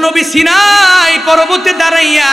নবী সিনাই পর্বতে দাঁড়াইয়া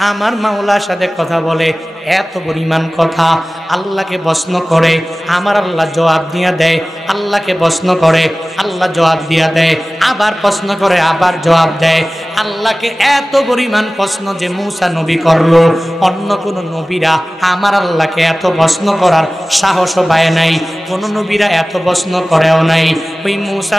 আমার মাওলার সাথে কথা বলে, এত পরিমাণ কথা। আল্লাহকে প্রশ্ন করে, আমার আল্লাহ জবাব দিয়া দেয়, আল্লাহকে প্রশ্ন করে, আল্লাহ জবাব দিয়া দেয়, আবার প্রশ্ন করে, আবার জবাব দেয়। আল্লাহকে এত পরিমাণ প্রশ্ন যে মূসা নবী করল। অন্য কোন নবীরা আমার আল্লাহকে এত প্রশ্ন করার সাহসও পায় নাই। কোন নবীরা এত প্রশ্ন করেও নাই। ওই মূসা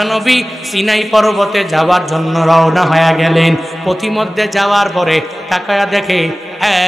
নবী সিনাই পর্বতে যাওয়ার জন্য রওনা হয়ে গেলেন। প্রতিমধ্যে যাওয়ার পরে তাকায়া দেখে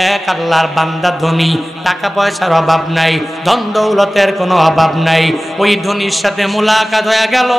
এক আল্লাহর বান্দা ধনী, টাকা পয়সার অভাব নাই, ধন দৌলতের কোনো অভাব নাই। ওই ধনীর সাথে মুলাকাত হয়ে গেল।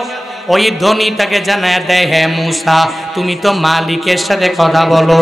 ওই ধনী তাকে জানায় দেয় হ্যাঁ মুসা, তুমি তো মালিকের সাথে কথা বলো।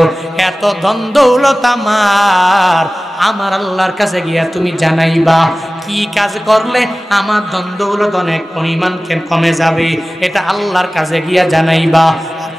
এত ধন দৌলত আমার আমার আল্লাহর কাছে গিয়া তুমি জানাইবা। কি কাজ করলে আমার ধন দৌলত অনেক পরিমাণ কমে যাবে, এটা আল্লাহর কাছে গিয়া জানাইবা।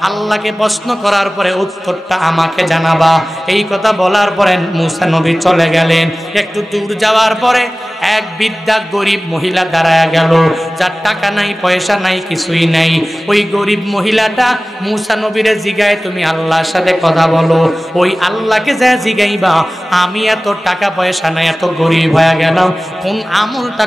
আল্লাহকে প্রশ্ন করার পরে উত্তরটা আমাকে জানাবা। এই কথা বলার পরে মুসা নবী চলে গেলেন। একটু দূর যাওয়ার পরে এক বিদ্যা গরিব মহিলা দাঁড়ায় গেল। যার টাকা নাই, পয়সা নাই, কিছুই নাই। ওই গরিব মহিলাটা মুসা নবীরে জিগায়, তুমি আল্লাহর সাথে কথা বলো। ওই আল্লাহকে যা জিগাইবা, আমি এত টাকা, পয়সা নাই, এত গরিব হয়ে গেলাম। কোন আমলটা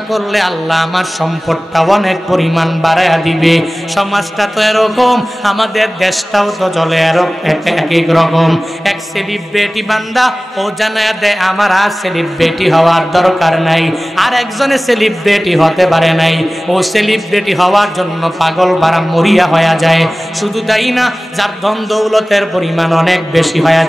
করলে আল্লাহ আমার সম্পদটা অনেক পরিমাণ বাড়াইয়া দিবে? সমাজটা তো এরকম, আমাদের দেশটাও তো চলে এরকম এক এক রকম। এক সেলিব্রিটি বান্দা, ও জানায় দেয়, আমার আর সেলিব্রিটি হওয়ার দরকার নাই। আর একজনে সেলিব্রিটি হতে পারে নাই। ও সেলিব্রিটি হওয়ার জন্য পাগল বারা মরিয়া হয়ে যায়। শুধু তাই না, যার ধন দৌলতের পরিমাণ অনেক বেশি হয়ে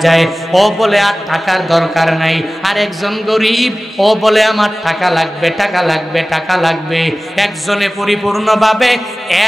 যায়। ও বলে, আর টাকার দরকার নাই। আর একজন গরিব, ও বলে, আমার টাকা লাগবে টাকা লাগবে টাকা লাগবে। একজনে পরিপূর্ণভাবে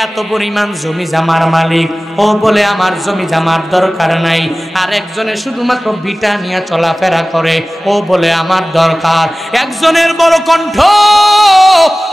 এত পরিমাণ জমি জামার মালিক। ও বলে, আমার জমি জামার দরকার নাই। আর একজনে শুধুমাত্র বিটা নিয়ে চলাফেরা করে। ও বলে, আমার দরকার। একজনের বড় কণ্ঠ,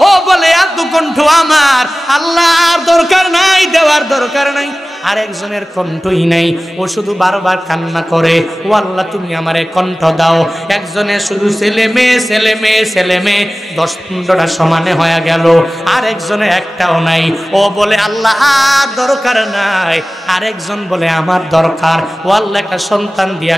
ও বলে, আর দু কণ্ঠ আমার। আল্লাহ দরকার নাই, দেওয়ার দরকার নাই। আর একজনের কণ্ঠই নাই। ও শুধু বারবার কান্না করে ও আল্লাহ তুমি আমারে কণ্ঠ দাও। একজনে শুধু, ছেলে মেয়ে ছেলে মেয়ে ছেলে মেয়ে। দশ পনেরোটা সমানে হয়ে গেল। আর একজনে একটাও নাই। ও বলে, আল্লাহ, আর দরকার নাই। আর একজন বলে, আমার দরকার। ও আল্লাহ একটা সন্তান দিয়া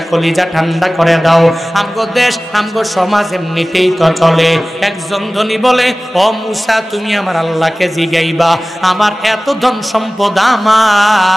কলিজা ঠান্ডা করে দাও। আমগো দেশ, আমগো সমাজ এমনিতেই তো চলে। একজন ধনী বলে, ও মুসা, তুমি আমার আল্লাহকে জিগাইবা। আমার এত ধন সম্পদ আমার।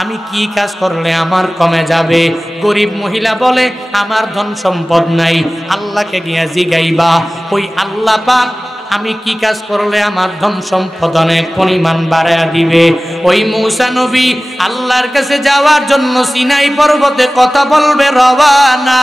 আমি কি কাজ করলে আমার কমে যাবে? গরিব মহিলা বলে, আমার ধন সম্পদ নাই, আল্লাহকে গিয়া জিগাইবা। ওই আল্লাহ পাক, আমি কি কাজ করলে আমার ধন সম্পদ অনেক পরিমাণ বাড়ায়া দিবে? ওই মৌসা নবী আল্লাহর কাছে যাওয়ার জন্য সিনাই পর্বতে কথা বলবে রবানা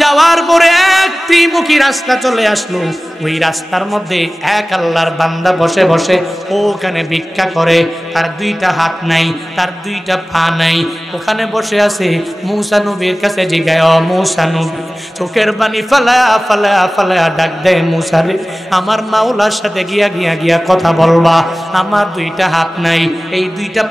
যাওয়ার পরে এক ত্রিমুখী রাস্তা চলে আসলো। ওই রাস্তার মধ্যে এক আল্লাহর বান্দা বসে বসে ওখানে ভিক্ষা করে। তার দুইটা হাত নাই, তার দুইটা পা নাই। ওখানে বসে আছে মৌসা নবীর কাছে জিগায় ও মৌসা নবী, চোখের পানি ফালায়া ফালায়া ফালায়া ডাক দেয় মৌসারে আমার মাওলার সাথে গিয়া গিয়া গিয়া কথা বলবা। আমার দুইটা হাত নাই, এই দুইটা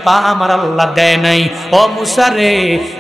পা আমার আল্লাহ দেয় নাই। ও মুসারে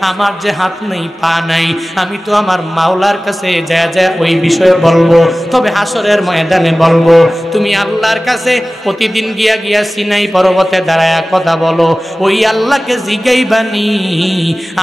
আমার যে হাত নেই, পা নাই। আমি তো আমার মাওলার কাছে যা যা ওই বিষয়ে বলব, তবে হাসরের ময়দানে বলব, তুমি আল্লাহর কাছে প্রতিদিন গিয়া গিয়া সিনাই পর্বতে দাঁড়ায়া কথা বলো, ওই আল্লাহকে জিগাইবানি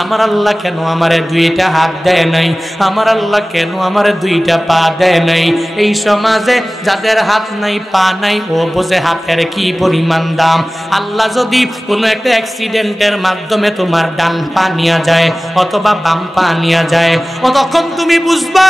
আমার আল্লাহ কেন আমারে দুইটা হাত দেয় নাই? আমার আল্লাহ কেন আমারে দুইটা পা দেয় নাই? এই সমাজে যাদের হাত নাই, পা নাই, ও বোঝে হাতের কি পরিমাণ দাম? আল্লাহ যদি কোনো একটা অ্যাক্সিডেন্টের মাধ্যমে তোমার ডান পা নিয়ে যায়, অথবা বাম পা নিয়ে যায় তখন তুমি বুঝবা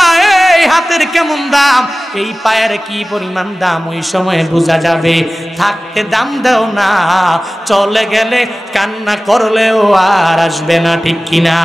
এই হাতের কেমন দাম? এই পায়ের কি পরিমাণ দাম? ওই সময় বোঝা যাবে, থাকতে দাম দাও না। চলে গেলে কান্না করলেও আর আসবে না, ঠিক কিনা?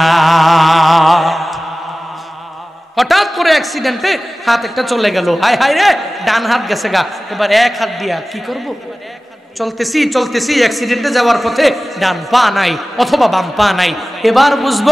হঠাৎ করে অ্যাক্সিডেন্টে হাত একটা চলে গেল। হায় হায় রে, ডান হাত গেছে গা। এবার এক হাত দিয়া কি করব? চলতেছি চলতেছি অ্যাক্সিডেন্টে যাওয়ার পথে ডান পা নাই অথবা বাম পা নাই। এবার বুঝব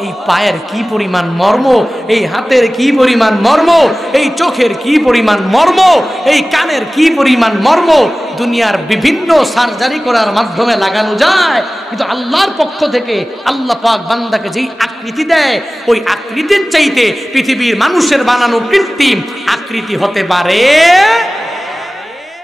এই পায়ের কি পরিমাণ মর্ম? এই হাতের কি পরিমাণ মর্ম? এই চোখের কি পরিমাণ মর্ম? এই কানের কি পরিমাণ মর্ম? দুনিয়ার বিভিন্ন সার্জারি করার মাধ্যমে লাগানো যায়। কিন্তু আল্লাহর পক্ষ থেকে আল্লাহ পাক বান্দাকে যেই আকৃতি দেয়, ওই আকৃতির চাইতে পৃথিবীর মানুষের বানানো কৃত্রিম আকৃতি হতে পারে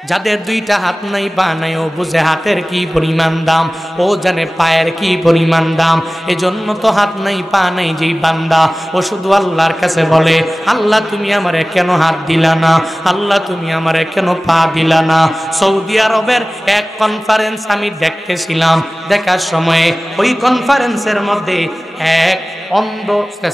যাদের দুইটা হাত নাই পা নাই, ও বুঝে হাতের কি পরিমাণ দাম, ও জানে পায়ের কি পরিমাণ দাম। এজন্য তো হাত নাই, পা নাই যেই বান্দা। ও শুধু আল্লাহর কাছে বলে, আল্লাহ, তুমি আমারে কেন হাত দিলা না? আল্লাহ, তুমি আমারে কেন পা দিলা না? সৌদি আরবের এক কনফারেন্স আমি দেখতেছিলাম। দেখার সময়ে ওই কনফারেন্সের মধ্যে এক অন্ধ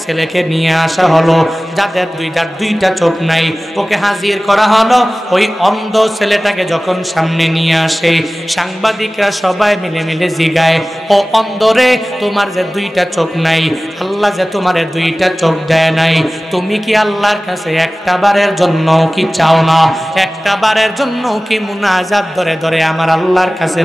ছেলেকে নিয়ে আসা হলো। যাদের দুইটার দুইটা চোখ নাই। ওকে হাজির করা হলো। ওই অন্ধ ছেলেটাকে যখন সামনে নিয়ে আসে, সাংবাদিকরা সবাই মিলে মিলে জিগায়, ও অন্ধরে তোমার যে দুইটা চোখ নাই, আল্লাহ যে তোমার দুইটা চোখ দেয় নাই, তুমি কি আল্লাহর কাছে একটা বারের জন্য কি চাও না? একটা বারের জন্য কি মুনাজাত ধরে ধরে আমার আল্লাহর কাছে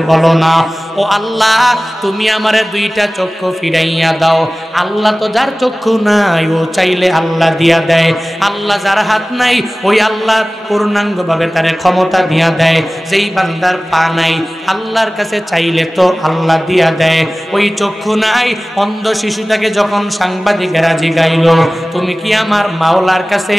বলো না? ও আল্লাহ, তুমি আমার দুইটা চক্ষু ফিরাইয়া দাও। আল্লাহ তো যার চক্ষু নাই, ও চাইলে আল্লাহ দিয়া দেয়। আল্লাহ যার হাত নাই, ওই আল্লাহ পূর্ণাঙ্গভাবে তার ক্ষমতা দিয়া দেয়। যেই বান্দার পা নাই আল্লাহর কাছে চাইলে তো আল্লাহ দিয়া দেয়। ওই চক্ষু নাই, অন্ধ শিশুটাকে যখন সাংবাদিকেরা জিগাইল তুমি কি আমার মাওলার কাছে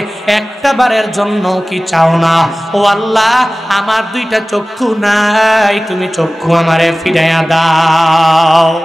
একটা বারের জন্য কি চাও না? ও আল্লাহ, আমার দুইটা চক্ষু নাই, তুমি চক্ষু আমারে ফিরাইয়া দাও।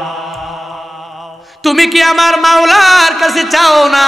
তুমি কি আমার মাওলার কাছে চাও না?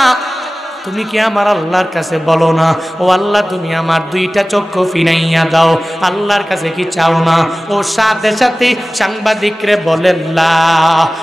তুমি কি আমার আল্লাহর কাছে বলো না? ও আল্লাহ, তুমি আমার দুইটা চক্ষু ফিনাইয়া দাও। আল্লাহর কাছে কি চাও না? ও সাথে সাথে সাংবাদিকরে বলে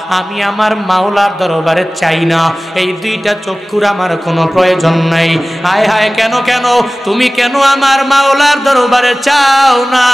আমি আমার মাওলার দরবারে চাই না। এই দুইটা চক্ষুর আমার কোনো প্রয়োজন নাই। হায় হায়, কেন কেন? তুমি কেন আমার মাওলার দরবারে চাও না?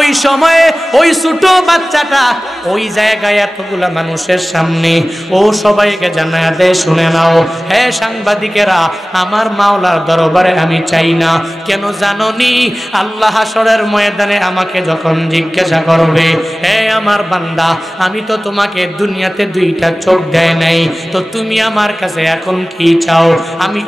ওই সময়ে ওই ছোট বাচ্চাটা ওই জায়গায় এতগুলা মানুষের সামনে ও সবাইকে জানায় দেয় শুনে নাও। হে সাংবাদিকেরা, আমার মাওলার দরবারে আমি চাই না। কেন জাননি আল্লাহ হাসরের ময়দানে আমাকে যখন জিজ্ঞাসা করবে, হে আমার বান্দা, আমি তো তোমাকে দুনিয়াতে দুইটা চোখ দেয় নাই, তো তুমি আমার কাছে এখন কি চাও? আমি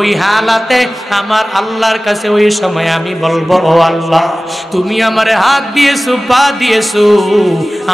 ওই হালাতে আমার আল্লাহর কাছে ওই সময় আমি বলব, ও আল্লাহ, তুমি আমারে হাত দিয়েছ, পা দিয়েছ,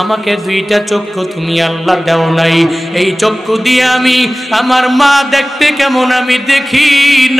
আমাকে দুইটা চক্ষু তুমি আল্লাহ দেও নাই। এই চক্ষু দিয়ে আমি আমার মা দেখতে কেমন আমি দেখি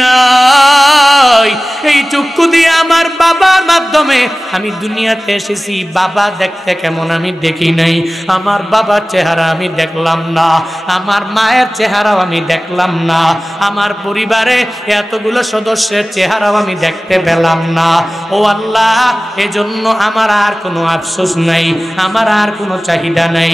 নাই। এই চক্ষু দিয়ে আমার বাবার মাধ্যমে আমি দুনিয়াতে এসেছি, বাবা দেখতে কেমন আমি দেখি নাই। আমার বাবার চেহারা আমি দেখলাম না, আমার মায়ের চেহারাও আমি দেখলাম না, আমার পরিবারে এতগুলো সদস্যের চেহারাও আমি দেখতে পেলাম না। ও আল্লাহ, এজন্য আমার আর কোনো আফসোস নাই, আমার আর কোনো চাহিদা নাই।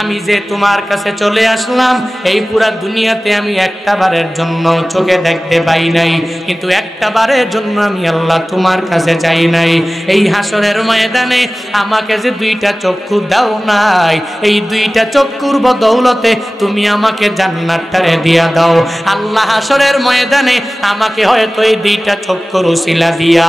আমি যে তোমার কাছে চলে আসলাম, এই পুরা দুনিয়াতে আমি একটা বারের জন্য চোখে দেখতে পাই নাই, কিন্তু একটা বারের জন্য আমি আল্লাহ তোমার কাছে চাই নাই। এই হাসরের ময়দানে আমাকে যে দুইটা চক্ষু দাও নাই, এই দুইটা চক্ষুর বদৌলতে তুমি আমাকে জান্নাতটারে দিয়া দাও। আল্লাহ হাসরের ময়দানে আমাকে হয়তো এই দুইটা চক্ষুর উসিলা দিয়া,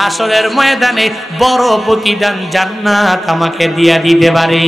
হাসরের ময়দানে বড় প্রতিদান জান্নাত আমাকে দিয়া দিতে পারে।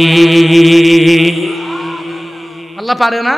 আল্লাহ পারে না?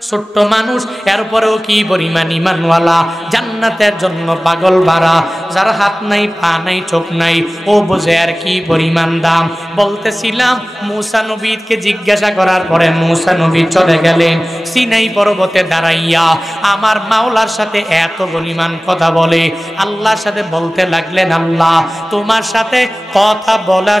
ছোট্ট মানুষ এরপরেও কি পরিমাণ ইমানওয়ালা? জান্নাতের জন্য পাগল ভাড়া। যার হাত নাই, পা নাই, চোখ নাই, ও বোঝে আর কি পরিমাণ দাম। বলতেছিলাম, মূসা নবীকে জিজ্ঞাসা করার পরে মূসা নবী চলে গেলেন, সিনাই পর্বতে দাঁড়াইয়া আমার মাওলার সাথে এত পরিমাণ কথা বলে, আল্লাহর সাথে বলতে লাগলেন, আল্লাহ, তোমার সাথে কথা বলার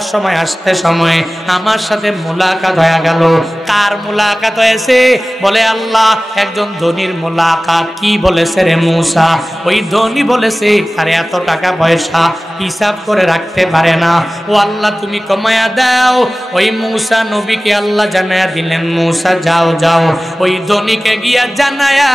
সময় আসতে সময় আমার সাথে মোলাকাত হয়ে গেল। কার মোলাকাত হয়েছে? বলে, আল্লাহ, একজন ধনির মোলাকাত। কি বলেছে রে মূসা? ওই ধনী বলেছে, আরে এত টাকা পয়সা হিসাব করে রাখতে পারে না। ও আল্লাহ, তুমি কমায়া দাও। ওই মূসা নবীকে আল্লাহ জানায়া দিলেন, মূসা, যাও যাও। ওই ধনীকে গিয়া জানায়া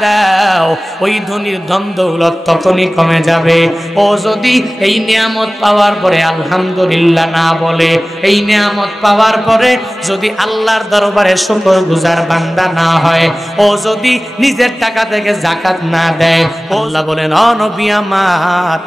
দাও। ওই ধনীর ধন দৌলত তখনই কমে যাবে। ও যদি এই নিয়ামত পাওয়ার পরে আলহামদুলিল্লাহ না বলে, এই নিয়ামত পাওয়ার পরে যদি আল্লাহর দরবারে শুকর গুজার বান্দা না হয়, ও যদি নিজের টাকা থেকে জাকাত না দেয়, আল্লাহ বলেন, অ নবী আমার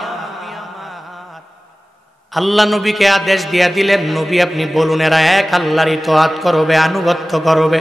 আল্লাহ নবীকে আদেশ দিয়া দিলেন, নবী, আপনি বলুন, এরা এক আল্লাহর ইতোয়াত করবে, আনুগত্য করবে?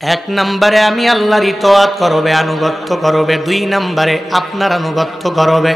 এক নম্বরে, আমি আল্লাহর ইতোয়াত করবে, আনুগত্য করবে। দুই নম্বরে, আপনার আনুগত্য করবে।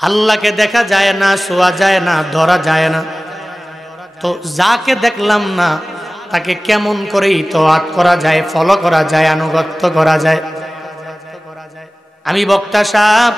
আল্লাহকে দেখা যায় না, শোয়া যায় না, ধরা যায় না। তো যাকে দেখলাম না, তাকে কেমন করে ইতোয়াত করা যায়, ফলো করা যায়, আনুগত্য করা যায়? আমি বক্তা সাহেব,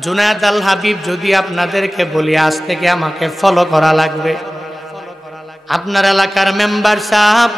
জুনায়দ আল হাবিব যদি আপনাদেরকে বলি, আজ থেকে আমাকে ফলো করা লাগবে। আপনার এলাকার মেম্বার সাহেব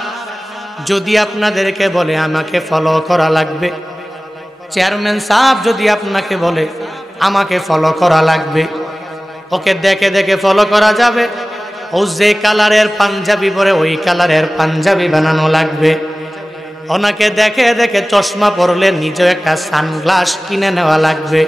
যদি আপনাদেরকে বলে, আমাকে ফলো করা লাগবে। চেয়ারম্যান সাহেব যদি আপনাকে বলে, আমাকে ফলো করা লাগবে। ওকে দেখে দেখে ফলো করা যাবে। ও যে কালারের পাঞ্জাবি পরে, ওই কালারের পাঞ্জাবি বানানো লাগবে। ওনাকে দেখে দেখে চশমা পরলে নিজেও একটা সানগ্লাস কিনে নেওয়া লাগবে।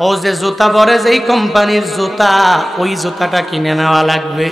ও যে জুতা পরে, যেই কোম্পানির জুতা, ওই জুতাটা কিনে নেওয়া লাগবে।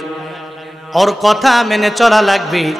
ওর কথা মেনে চলা লাগবে।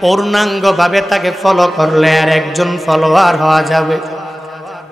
পূর্ণাঙ্গভাবে তাকে ফলো করলে আর একজন ফলোয়ার হওয়া যাবে।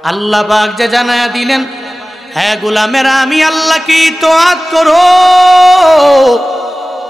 আল্লাহ পাক যে জানায়া দিলেন হ্যাঁ গুলামেরা, আমি আল্লাহকে তোয়াত করো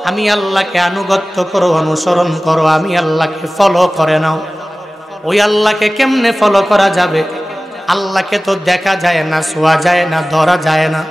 আমি আল্লাহকে আনুগত্য করো, অনুসরণ করো, আমি আল্লাহকে ফলো করে নাও। ওই আল্লাহকে কেমনে ফলো করা যাবে? আল্লাহকে তো দেখা যায় না, শোয়া যায় না, ধরা যায় না।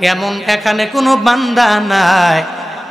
এমন এখানে কোনো বান্দা নাই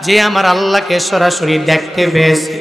যে আমার আল্লাহকে সরাসরি দেখতে পেয়েছে।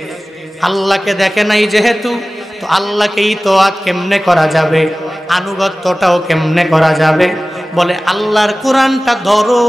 আল্লাহকে দেখে নাই যেহেতু, তো আল্লাহকেই তো আর কেমনে করা যাবে? আনুগত্যটাও কেমনে করা যাবে? বলে, আল্লাহর কোরআনটা ধরো।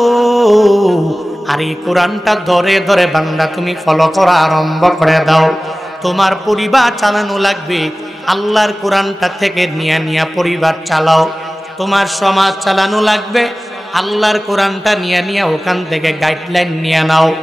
আর এই কোরআনটা ধরে ধরে বান্দা তুমি ফলো করা আরম্ভ করে দাও। তোমার পরিবার চালানো লাগবে। আল্লাহর কোরআনটা থেকে নিয়ে নিয়ে পরিবার চালাও। তোমার সমাজ চালানো লাগবে। আল্লাহর কোরআনটা নিয়ে নিয়ে ওখান থেকে গাইডলাইন নিয়ে নাও।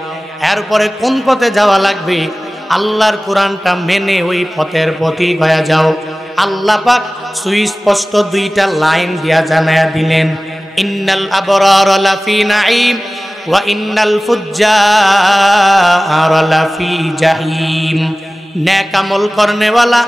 এরপরে কোন পথে যাওয়া লাগবে? আল্লাহর কোরআনটা মেনে ওই পথের প্রতি হয়ে যাও। আল্লাহ পাক সুস্পষ্ট দুইটা লাইন দিয়া জানায়া দিলেন, ইন্নাল আবরার লাফি নাঈম ওয়া ইন্নাল ফুজ্জার লাফি জাহিম। নেক আমল করনেওয়ালা,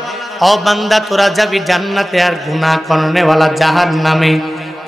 ও বান্দা, তোরা যাবি জান্নাতে আর গুনাহ করনেওয়ালা জাহান্নামে।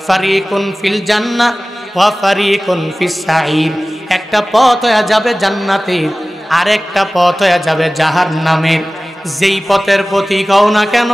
ফারিকুন ফিল জান্নাহ ওয়া ফারিকুন ফিস সাঈর একটা পথ হয়ে যাবে জান্নাতে আর একটা পথ হয়ে যাবে জাহান্নামের যেই পথের প্রতীক হও না কেন,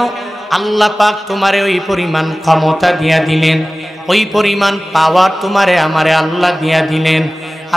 আল্লাহ পাক তোমারে ওই পরিমাণ ক্ষমতা দিয়া দিলেন। ওই পরিমাণ পাওয়ার তোমারে আমারে আল্লাহ দিয়া দিলেন।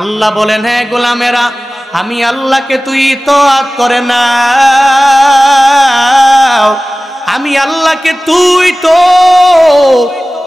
আল্লাহ বলেন হ্যাঁ গোলামেরা, আমি আল্লাহকে তুই তো করে না আমি আল্লাহকে তুই তো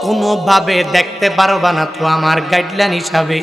কোনোভাবে দেখতে পারবা না তো আমার গাইডলাইন হিসাবে।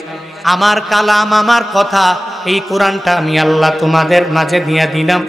আমার কালাম, আমার কথা, এই কোরআনটা আমি আল্লাহ তোমাদের মাঝে দিয়ে দিলাম।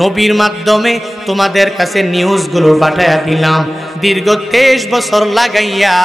নবীর মাধ্যমে তোমাদের কাছে নিউজগুলো পাঠাইয়া দিলাম। দীর্ঘ তেইশ বছর লাগাইয়া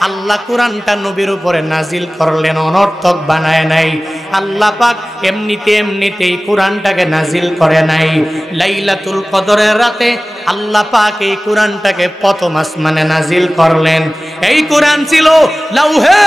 আল্লাহ কোরআনটা নবীর উপরে নাজিল করলেন, অনর্থক বানায় নাই। আল্লাহ পাক এমনিতে এমনিতেই কোরআনটাকে নাজিল করে নাই। লাইলাতুল কদরের রাতে আল্লাহ পাক এই কোরআনটাকে প্রথম আসমানে নাজিল করলেন। এই কোরআন ছিল লাউহে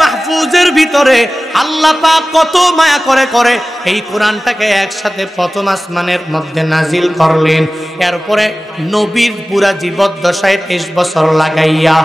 মাহফুজের ভিতরে আল্লাহ কত মায়া করে করে এই কোরআনটাকে একসাথে প্রথম আসমানের মধ্যে নাজিল করলেন। এরপরে নবীর পুরা জীবদ্দশায় তেইশ বছর লাগাইয়া,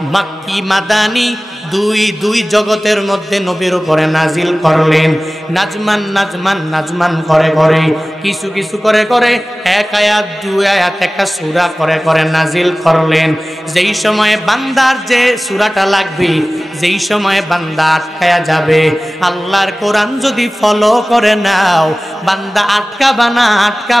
মাক্কি মাদানি দুই দুই জগতের মধ্যে নবীর উপরে নাজিল করলেন। নাজমান নাজমান নাজমান করে করে। কিছু কিছু করে করে। এক আয়াত, দুই আয়াত একটা সুরা করে করে নাজিল করলেন। যেই সময়ে বান্দার যে সুরাটা লাগবে, যেই সময়ে বান্দা আটকায়া যাবে, আল্লাহর কোরআন যদি ফলো করে নাও, বান্দা আটকা বানা আটকা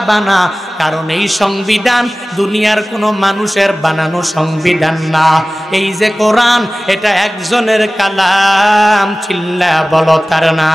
বানা কারণ এই সংবিধান দুনিয়ার কোনো মানুষের বানানো সংবিধান না। এই যে কোরআন, এটা একজনের কালাম চিল্লা বলো তার না।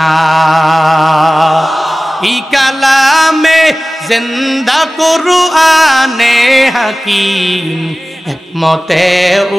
এই কালামে জিন্দা করু আনে হাকিম মতে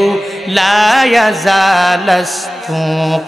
উ লায়াজালস্তু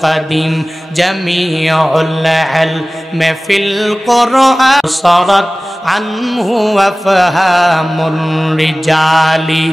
কদিম জমিউল ইলম ফিল কুরআন সারাত আনহু আফহামুর রিজালি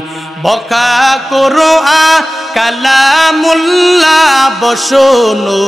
বকা কুরআন কালামুল্লাহ বসনো।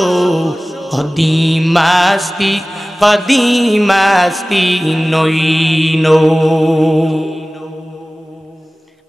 কদিমাস্তি কদিমাস্তি নইনো।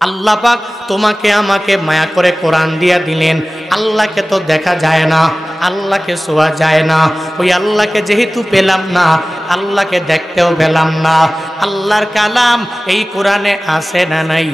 আল্লাহ পাক তোমাকে আমাকে মায়া করে কোরআন দিয়া দিলেন। আল্লাহকে তো দেখা যায় না, আল্লাহকে শোয়া যায় না। ওই আল্লাহকে যেহেতু পেলাম না, আল্লাহকে দেখতেও পেলাম না। আল্লাহর কালাম এই কোরআনে আছে না নাই?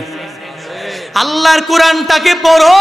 আল্লাহর কোরআনটাকে পড়ো।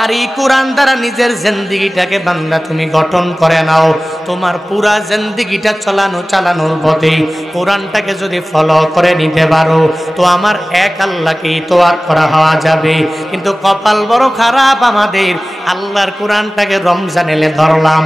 আর এই কোরআন দ্বারা নিজের জেন্দিগিটাকে বান্দা তুমি গঠন করে নাও। তোমার পুরা জেন্দিগিটা চালানো চালানোর পথে কোরআনটাকে যদি ফলো করে নিতে পারো, তো আমার এক আল্লাহকেই তো আর করা হওয়া যাবে। কিন্তু কপাল বড় খারাপ আমাদের। আল্লাহর কোরআনটাকে রমজান এলে ধরলাম।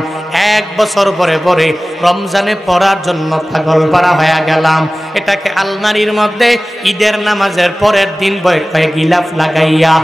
এক বছর পরে পরে রমজানে পড়ার জন্য পাগল পাড়া হয়ে গেলাম। এটাকে আলমারির মধ্যে ঈদের নামাজের পরের দিন বয় গিলাফ লাগাইয়া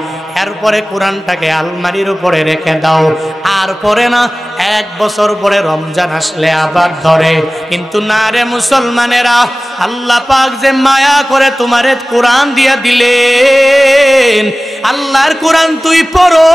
এরপরে কোরআনটাকে আলমারির উপরে রেখে দাও। আর পরে না, এক বছর পরে রমজান আসলে আবার ধরে। কিন্তু না রে মুসলমানেরা, আল্লাহ পাক যে মায়া করে তোমারে কোরআন দিয়া দিলে আল্লাহর কোরআন তুই পড়ো।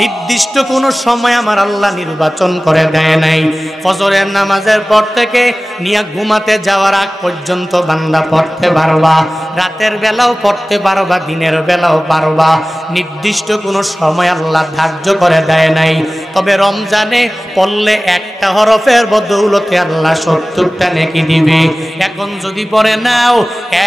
নির্দিষ্ট কোনো সময় আমার আল্লাহ নির্বাচন করে দেয় নাই। ফজরের নামাজের পর থেকে নিয়ে ঘুমাতে যাওয়ার আগ পর্যন্ত বান্দা পড়তে পারবা, রাতের বেলাও পড়তে পারবা, দিনের বেলাও পারবা। নির্দিষ্ট কোনো সময় আল্লাহ ধার্য করে দেয় নাই। তবে রমজানে পড়লে একটা হরফের বদৌলতে আল্লাহ সত্তরটা নেকি দিবে। এখন যদি পড়ে নাও,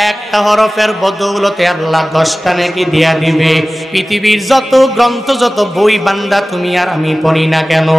একটা হরফের বদৌলতে আল্লাহ দশটা নেকি দিয়া দিবে। পৃথিবীর যত গ্রন্থ, যত বই বান্দা তুমি আর আমি পড়ি না কেন?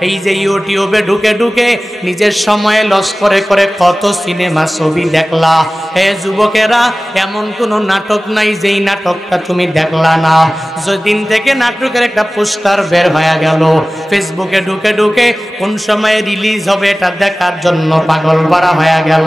এই যে ইউটিউবে ঢুকে ঢুকে নিজের সময়ে লস করে করে কত সিনেমা ছবি দেখলা। হে যুবকেরা, এমন কোনো নাটক নাই যেই নাটকটা তুমি দেখলা না। যেদিন থেকে নাটকের একটা পোস্টার বের হয়ে গেল, ফেসবুকে ঢুকে ঢুকে কোন সময়ে রিলিজ হবে এটা দেখার জন্য পাগল পারা হয়ে গেল।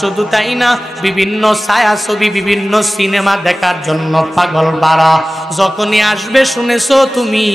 শুধু তাই না, বিভিন্ন ছায়া ছবি বিভিন্ন সিনেমা দেখার জন্য পাগল বাড়া যখনই আসবে শুনেছো তুমি,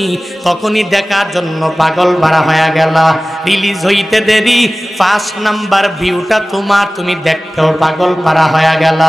তখনই দেখার জন্য পাগল বাড়া হয়ে গেল। রিলিজ হইতে দেরি, ফার্স্ট নাম্বার ভিউটা তোমার, তুমি দেখতেও পাগল পারা। হয়ে গেল।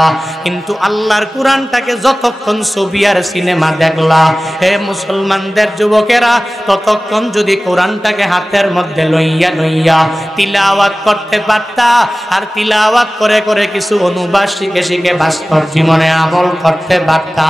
কিন্তু আল্লাহর কোরআনটাকে যতক্ষণ ছবি আর সিনেমা দেখলা, হে মুসলমানদের যুবকেরা, ততক্ষণ যদি কোরআনটাকে হাতের মধ্যে লইয়া লইয়া তিলাওয়াত করতে পারতা, আর তিলাওয়াত করে করে কিছু অনুবাদ শিখে শিখে বাস্তব জীবনে আমল করতে পারতা,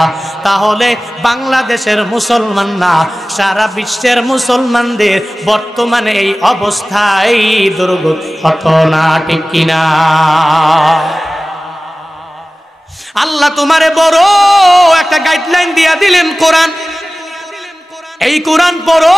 তাহলে বাংলাদেশের মুসলমান না সারা বিশ্বের মুসলমানদের বর্তমানে এই অবস্থায় দুর্গতি হতো না, ঠিক কিনা? আল্লাহ তোমারে বড় একটা গাইডলাইন দিয়া দিলেন কোরআন। এই কোরআন পড়ো।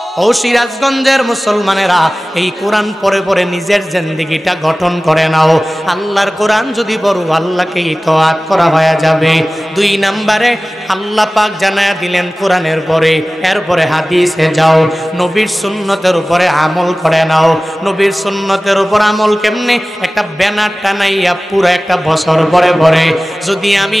ও সিরাজগঞ্জের মুসলমানেরা, এই কোরআন পরে পরে নিজের জিন্দিগিটা গঠন করে নাও। আল্লাহর কোরআন যদি বড় আল্লাহকে ইতোয়াত করা হয়ে যাবে। দুই নাম্বারে, আল্লাহ পাক জানায়া দিলেন কোরআনের পরে, এরপরে হাদিসে যাও। নবীর সুন্নতের উপরে আমল করে নাও। নবীর সুন্নতের উপর আমল কেমনে? একটা ব্যানার টানাইয়া পুরো একটা বছর পরে পরে। যদি আমি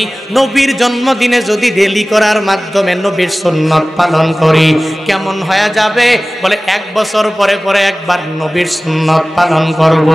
নবীর জন্মদিনে যদি ডেলি করার মাধ্যমে নবীর সুন্নত পালন করি, কেমন হয়ে যাবে? বলে এক বছর পরে পরে একবার নবীর সুন্নত পালন করব।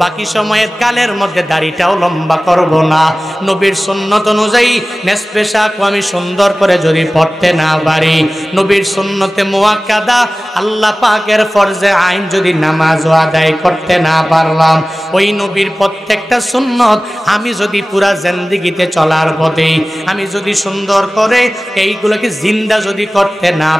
বাকি সময়ের কালের মধ্যে দাড়িটাও লম্বা করব না। নবীর সুন্নত অনুযায়ী নেসপেশাক আমি সুন্দর করে যদি পড়তে না পারি, নবীর সুন্নতে মোয়াক্কাদা আল্লাহ পাকের ফরজে আইন যদি নামাজ আদায় করতে না পারলাম, ওই নবীর প্রত্যেকটা সুন্নত আমি যদি পুরা জিন্দিগিতে চলার পথে, আমি যদি সুন্দর করে এইগুলোকে জিন্দা যদি করতে না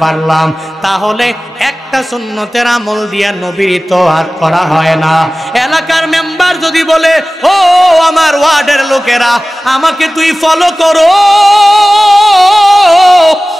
পারলাম, তাহলে একটা সুন্নতের আমল দিয়া নবীর তো আর করা হয় না। এলাকার মেম্বার যদি বলে, ও, আমার ওয়ার্ডের লোকেরা, আমাকে তুই ফলো করো।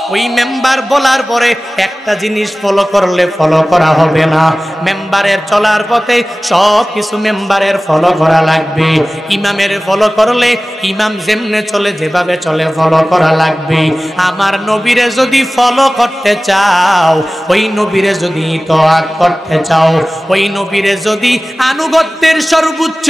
ওই মেম্বার বলার পরে একটা জিনিস ফলো করলে ফলো করা হবে না। মেম্বারের চলার পথে সব কিছু মেম্বারের ফলো করা লাগবে। ইমামের ফলো করলে, ইমাম যেমনে চলে, যেভাবে চলে ফলো করা লাগবে। আমার নবীরে যদি ফলো করতে চাও, ওই নবীরে যদি তোয়াত করতে চাও, ওই নবীরে যদি আনুগত্যের সর্বোচ্চ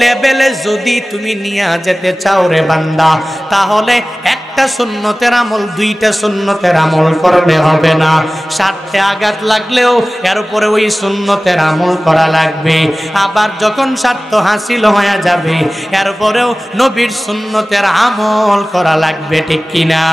লেভেলে যদি তুমি নিয়ে যেতে চাও রে বান্দা, তাহলে একটা সুন্নতের আমল, দুইটা সুন্নতের আমল করলে হবে না। সাতটে আঘাত লাগলেও এর উপরে ওই সুন্নতের আমল করা লাগবে। আবার যখন স্বার্থ হাসিল হয়ে যাবে এরপরেও নবীর সুন্নতের আমল করা লাগবে, ঠিক কিনা?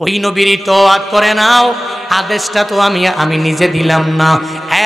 ওই নবীর তো করে নাও। আদেশটা তো আমি আমি নিজে দিলাম না।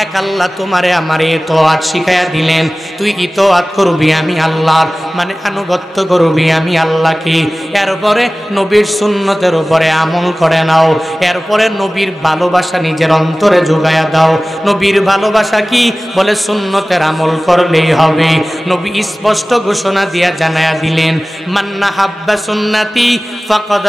এক আল্লাহ তোমারে আমারে ইতোয়াত শিখাইয়া দিলেন, তুই ইতোয়াত করবি আমি আল্লাহর মানে আনুগত্য করবি আমি আল্লাহকে। এরপরে নবীর সুন্নতের উপরে আমল করে নাও, এরপরে নবীর ভালোবাসা নিজের অন্তরে যোগায়া দাও। নবীর ভালোবাসা কি? বলে সুন্নতের আমল করলেই হবে। নবী স্পষ্ট ঘোষণা দিয়া জানায়া দিলেন মান্না হাব্বা সুন্নাতি ফাকাদ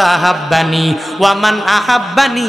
আহাব্বানি, ওয়া মান আহাব্বানি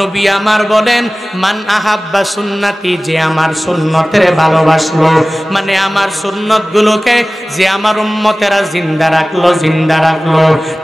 নবী আমার বলেন, মান আহাব্বা সুন্নাতি, যে আমার সুন্নতের ভালোবাসলো মানে আমার সুন্নত গুলোকে যে আমার উম্মতেরা জিন্দা রাখল জিন্দা রাখল,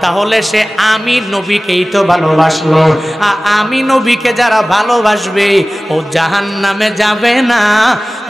তাহলে সে আমি নবীকেই তো ভালোবাসলো। আমি নবীকে যারা ভালোবাসবে, ও জাহান নামে যাবে না,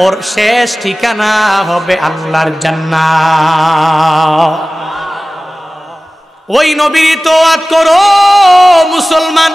ওর শেষ ঠিকানা হবে আল্লাহর জান্নাত ওই নবীর তোয়াত করো মুসলমান।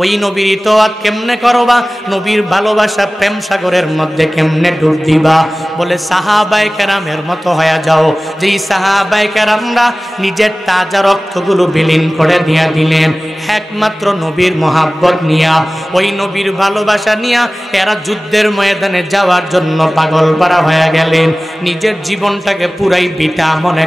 ওই নবীর ইতোয়াত কেমনে করবা? নবীর ভালোবাসা প্রেম সাগরের মধ্যে কেমনে ডুব দিবা? বলে সাহাবাই কেরামের মতো হয়ে যাও। যেই সাহাবাই কেরামরা নিজের তাজা রক্তগুলো বিলীন করে দিয়া দিলেন, একমাত্র নবীর মহাব্বত নিয়া। ওই নবীর ভালোবাসা নিয়া এরা যুদ্ধের ময়দানে যাওয়ার জন্য পাগল পারা হয়ে গেলেন। নিজের জীবনটাকে পুরাই বিটা মনে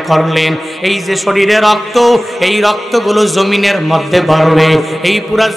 করলেন। এই যে শরীরে রক্ত, এই রক্তগুলো জমিনের মধ্যে ভরবে। এই পুরা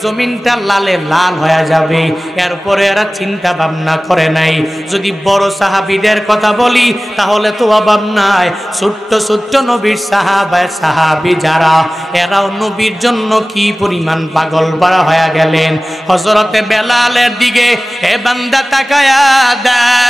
জমিনটা লালে লাল হয়ে যাবে। এরপরে এরা চিন্তা ভাবনা করে নাই। যদি বড় সাহাবিদের কথা বলি, তাহলে তো অভাব নাই। ছোট্ট ছোট্ট নবীর সাহাবায় সাহাবি যারা, এরাও নবীর জন্য কি পরিমাণ পাগল পারা হয়ে গেলেন। হজরতে বেলালের দিকে, এ বান্দা তাকায়া দেখ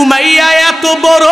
উমাইয়া এত বড়।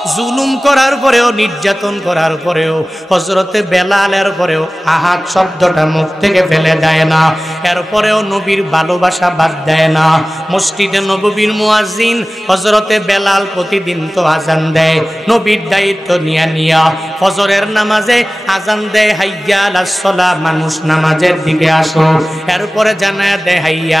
জুলুম করার পরেও, নির্যাতন করার পরেও হজরতে বেলালের পরেও আহাত শব্দটা মুখ থেকে ফেলে দেয় না। এরপরেও নবীর ভালোবাসা বাদ দেয় না। মসজিদে নবীর মুয়াজিন হজরতে বেলাল প্রতিদিন তো আজান দেয়, নবীর দায়িত্ব নিয়া নিয়া। ফজরের নামাজে আজান দেয়, হাইয়া আলাসলা মানুষ নামাজের দিকে আসো। এরপরে জানায় দেয়, হাইয়া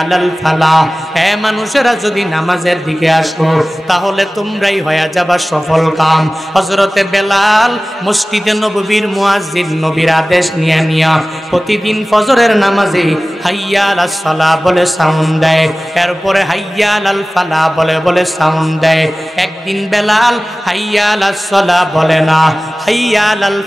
আলাল ফালা হ্যাঁ মানুষেরা যদি নামাজের দিকে আসো, তাহলে তোমরাই হয়ে যাবা সফল কাম। হজরতে বেলাল মসজিদে নবীর মুয়াজ্জিন নবীর আদেশ নিয়ে নিয়া প্রতিদিন ফজরের নামাজে হাইয়া আলাস সালা বলে সাউন্ড দেয়, এরপরে হাইয়া আল ফালা বলে বলে সাউন্ড দেয়। একদিন বেলাল হাইয়া আলাস সালা বলে না হাইয়া আল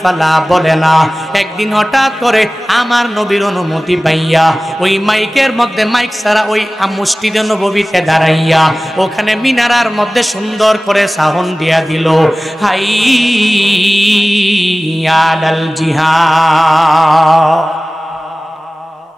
ফালা বলে না। একদিন হঠাৎ করে আমার নবীর অনুমতি পাইয়া ওই মাইকের মধ্যে মাইক ছাড়া ওই মসজিদে নবীতে দাঁড়াইয়া ওখানে মিনারার মধ্যে সুন্দর করে সাহন দিয়া দিল। হাই আলাল জিহাদ।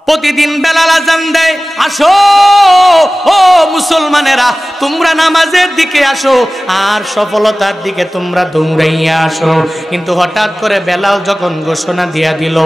প্রতিদিন বেলাল আজান দেয়, আসো, ও মুসলমানেরা, তোমরা নামাজের দিকে আসো, আর সফলতার দিকে তোমরা দৌড়াইয়া আসো। কিন্তু হঠাৎ করে বেলাল যখন ঘোষণা দিয়া দিল,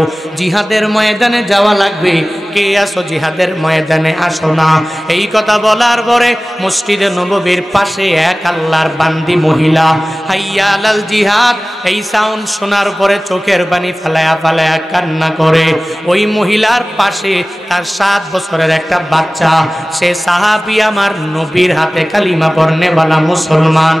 জিহাদের ময়দানে যাওয়া লাগবে, কে আসো জিহাদের ময়দানে আসো না। এই কথা বলার পরে মসজিদে নববীর পাশে এক আল্লাহর বান্দি মহিলা হাইয়া আলাল জিহাদ, এই সাউন্ড শোনার পরে চোখের বাণী ফেলায়া ফেলায়া কান্না করে। ওই মহিলার পাশে তার সাত বছরের একটা বাচ্চা। সে সাহাবি আমার নবীর হাতে কালিমা পড়নেওয়ালা মুসলমান।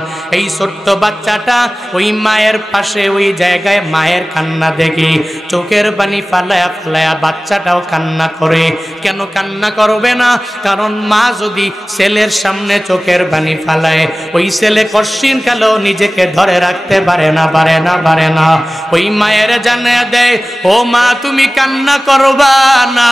এই ছোট্ট বাচ্চাটা ওই মায়ের পাশে, ওই জায়গায় মায়ের কান্না দেখে। চোখের পানি ফালায়া ফালায়া বাচ্চাটাও কান্না করে। কেন কান্না করবে না? কারণ মা যদি ছেলের সামনে চোখের পানি ফালায়, ওই ছেলে কশিন কালেও নিজেকে ধরে রাখতে পারে না পারে না পারে না। ওই মায়ের জানা দেয়, ও মা, তুমি কান্না করবা না।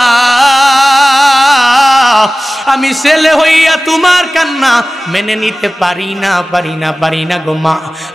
আমি ছেলে হইয়া তোমার কান্না মেনে নিতে পারি না পারি না পারি না গো মা।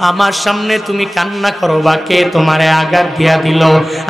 আমার সামনে তুমি কান্না করবা, কে তোমারে আঘাত দিয়া দিল?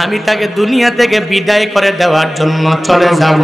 আমি তাকে দুনিয়া থেকে বিদায় করে দেওয়ার জন্য চলে যাব।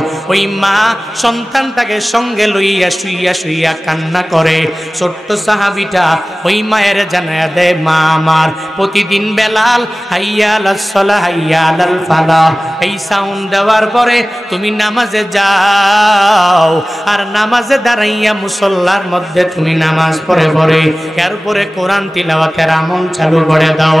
ওই মা সন্তানটাকে সঙ্গে লইয়া শুইয়া শুইয়া কান্না করে। ছোট্ট সাহাবিটা ওই মায়ের জানায় দেয়, মা আমার, প্রতিদিন বেলাল হাইয়া সলা হাইয়া আলাল ফালা এই সাউন্ড দেওয়ার পরে পরে তুমি নামাজে যাও। আর নামাজে দাঁড়াইয়া মুসল্লার মধ্যে তুমি নামাজ পড়ে পড়ে। এরপরে কোরআন তিলাওয়াতের আমল চালু করে দাও।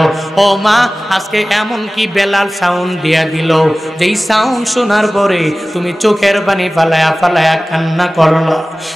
ও মা, আজকে এমন কি বেলাল সাউন্ড দিয়া দিল? যেই সাউন্ড শোনার পরে তুমি চোখের পানি ফালায়া ফালায়া কান্না করল।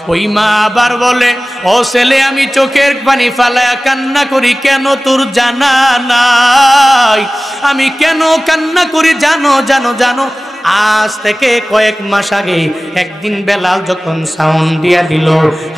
ওই মা আবার বলে, ও ছেলে, আমি চোখের পানি ফালায়া কান্না করি কেন তোর জানা নাই? আমি কেন কান্না করি? জানো জানো জানো। আজ থেকে কয়েক মাস আগে একদিন বেলাল যখন সাউন্ড দিয়া দিল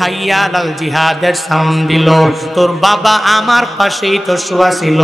হাইয়া লাল জিহাদের সাউন্ড দিল, তোর বাবা আমার পাশেই তো শোয়া ছিল,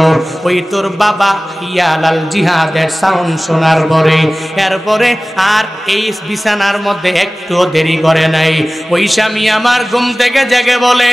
ওই তোর বাবা হাইয়া লাল জিহাদের সাউন্ড শোনার পরে, এরপরে আর এই বিছানার মধ্যে একটু দেরি করে নাই। ওই স্বামী আমার ঘুম থেকে জেগে বলে,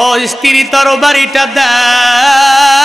ও স্ত্রী, তোর বাড়িটা দাও,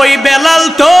ওই বেলাল তো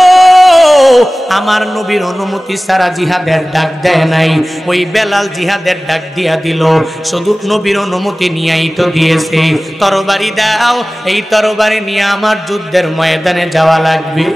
আমার নবীর অনুমতি সারা জিহাদের ডাক দেয় নাই। ওই বেলাল জিহাদের ডাক দিয়া দিল শুধু নবীর অনুমতি নিয়েই তো দিয়েছে। তরবারি দাও, এই তরবারি নিয়ে আমার যুদ্ধের ময়দানে যাওয়া লাগবে।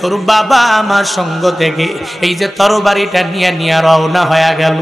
তোর বাবা আমার সঙ্গ থেকে এই যে তরবারিটা নিয়ে নিয়ে রওনা হয়ে গেল।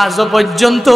আজও পর্যন্ত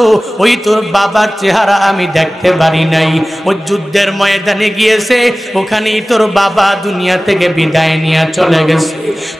ওই তোর বাবার চেহারা আমি দেখতে পারি নাই। ওই যুদ্ধের ময়দানে গিয়েছে, ওখানেই তোর বাবা দুনিয়া থেকে বিদায় নিয়ে চলে গেছে।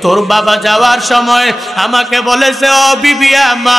তোর বাবা যাওয়ার সময় আমাকে বলেছে, ও বিবি আমার,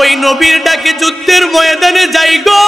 ওই নবীর ডাকে যুদ্ধের ময়দানে যাই গো।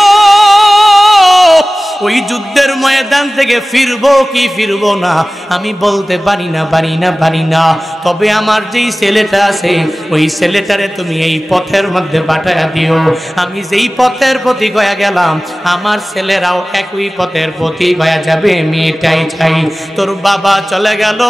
ওই যুদ্ধের ময়দান থেকে ফিরবো কি ফিরবো না, আমি বলতে পারি না পারি না পারি না। তবে আমার যেই ছেলেটা আছে, ওই ছেলেটারে তুমি এই পথের মধ্যে পাঠায়া দিও। আমি যেই পথের প্রতি গয়া গেলাম, আমার ছেলেরাও একই পথের প্রতি গয়া যাবে আমি এটাই চাই। তোর বাবা চলে গেল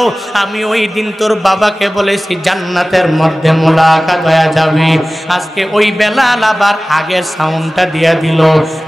আমি ওই দিন তোর বাবাকে বলেছি, জান্নাতের মধ্যে মোলাকাত হয়ে যাবে। আজকে ওই বেলা আবার আগের সাউন্ডটা দিয়া দিল।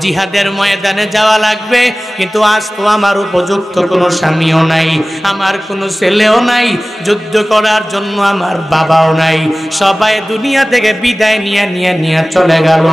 জিহাদের ময়দানে যাওয়া লাগবে, কিন্তু আজ তো আমার উপযুক্ত কোনো স্বামীও নাই, আমার কোনো ছেলেও নাই, যুদ্ধ করার জন্য আমার বাবাও নাই। সবাই দুনিয়া থেকে বিদায় নিয়ে নিয়ে নিয়ে চলে গেল।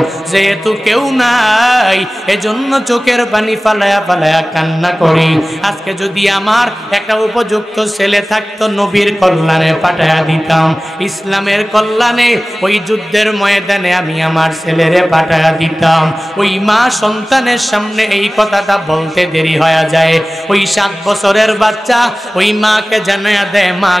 যেহেতু কেউ নাই, এজন্য চোখের পানি ফালায়া ফালায়া কান্না করি। আজকে যদি আমার একটা উপযুক্ত ছেলে থাকতো নবীর কল্যাণে পাঠায়া দিতাম। ইসলামের কল্যাণে ওই যুদ্ধের ময়দানে আমি আমার ছেলেরে পাঠায়া দিতাম। ওই মা সন্তানের সামনে এই কথাটা বলতে দেরি হয়ে যায়। ওই সাত বছরের বাচ্চা ওই মাকে জানায়া দেয়, মা,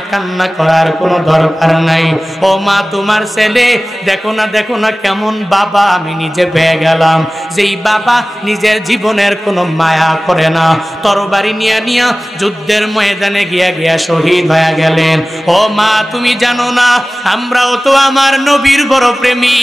কান্না করার কোনো দরকার নাই। ও মা, তোমার ছেলে, দেখো না দেখো না কেমন বাবা আমি নিজে পেয়ে গেলাম। যেই বাবা নিজের জীবনের কোনো মায়া করে না। তরবারি নিয়ে নিয়া যুদ্ধের ময়দানে গিয়া গিয়া শহীদ হয়ে গেলেন। ও মা, তুমি জানো না, আমরাও তো আমার নবীর বড় প্রেমী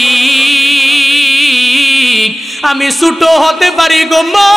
আমি ছুটো হতে পারি গো মা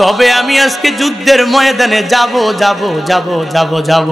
তবে আমি আজকে যুদ্ধের ময়দানে যাব যাব যাব যাব যাব।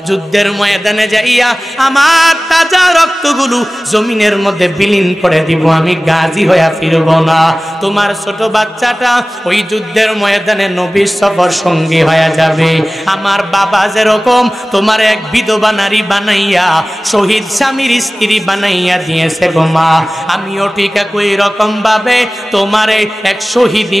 যুদ্ধের ময়দানে যাইয়া আমার তাজা রক্তগুলো জমিনের মধ্যে বিলীন করে দিব, আমি গাজী হইয়া ফিরব না। তোমার ছোট বাচ্চাটা ওই যুদ্ধের ময়দানে নবীর সফর সঙ্গী হয়ে যাবে। আমার বাবা যেরকম তোমার এক বিধবা নারী বানাইয়া, শহীদ স্বামীর স্ত্রী বানাইয়া দিয়েছে গো মা, আমিও ঠিক একই রকম ভাবে তোমার এক শহীদি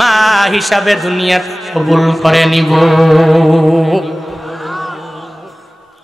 মা হিসাবে দুনিয়া কবুল করে নিব।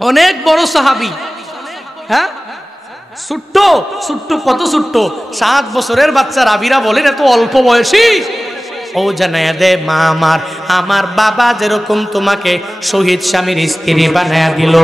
অনেক বড় সাহাবি হ্যাঁ? ছোট্ট ছোট্ট, কত ছোট্ট? সাত বছরের বাচ্চা রাবিরা বলেন, এত অল্প বয়সী। ও জানায় দে মা আমার আমার বাবা যেরকম তোমাকে শহীদ স্বামীর স্ত্রী বানায়া দিল,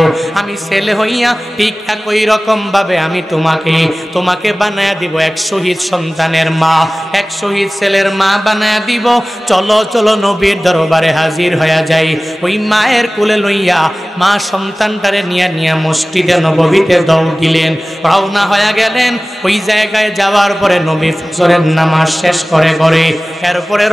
আমি ছেলে হইয়া ঠিক একই রকম ভাবে আমি তোমাকে তোমাকে বানায়া দিব এক শহীদ সন্তানের মা, এক শহীদ ছেলের মা বানায়া দিব। চলো চলো নবীর দরবারে হাজির হয়ে যাই। ওই মায়ের কোলে লইয়া মা সন্তানটারে নিয়ে নিয়ে মসজিদে নববীতে দৌড় দিলেন। রওনা হয়ে গেলেন। ওই জায়গায় যাওয়ার পরে নবী ফজরের নামাজ শেষ করে করে এরপরে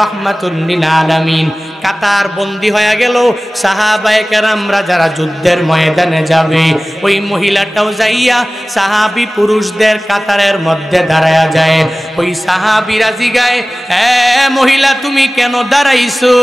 রহমাতুল্লিল আলামিন কাতার বন্দি হয়ে গেল। সাহাবায়ে কেরামরা যারা যুদ্ধের ময়দানে যাবে, ওই মহিলাটাও যাইয়া সাহাবি পুরুষদের কাতারের মধ্যে দাঁড়ায়া যায়। ওই সাহাবিরা জিগায় এ মহিলা, তুমি কেন দাঁড়াইছো?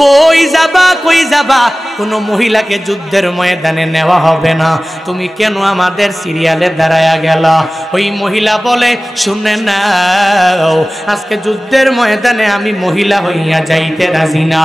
কই যাবা কই যাবা? কোনো মহিলাকে যুদ্ধের ময়দানে নেওয়া হবে না। তুমি কেন আমাদের সিরিয়ালে দাঁড়ায়া গেল? ওই মহিলা বলে, শুনে নাও, আজকে যুদ্ধের ময়দানে আমি মহিলা হইয়া যাইতে রাজি না।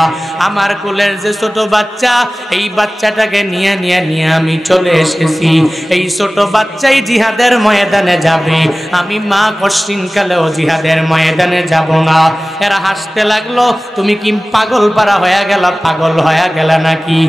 আমার কোলের যে ছোট বাচ্চা, এই বাচ্চাটাকে নিয়ে নিয়ে নিয়ে আমি চলে এসেছি। এই ছোট বাচ্চাই জিহাদের ময়দানে যাবে। আমি মা কশ্চিনকালেও জিহাদের ময়দানে যাব না। এরা হাসতে লাগল, তুমি কি পাগল পারা হয়ে গেল? পাগল হয়ে গেল নাকি?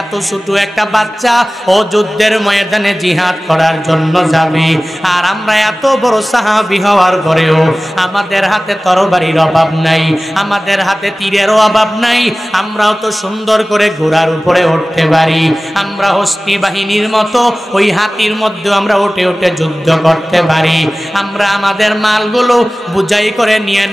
এত ছোট একটা বাচ্চা, ও যুদ্ধের ময়দানে জিহাদ করার জন্য যাবে। আর আমরা এত বড় সাহাবি হওয়ার পরেও আমাদের হাতে তরবারির অভাব নাই। আমাদের হাতে তীরেরও অভাব নাই, আমরাও তো সুন্দর করে ঘোড়ার উপরে উঠতে পারি। আমরা হস্তি বাহিনীর মতো, ওই হাতির মধ্যে আমরা উঠে উঠে যুদ্ধ করতে পারি। আমরা আমাদের মালগুলো বুঝাই করে নিয়ে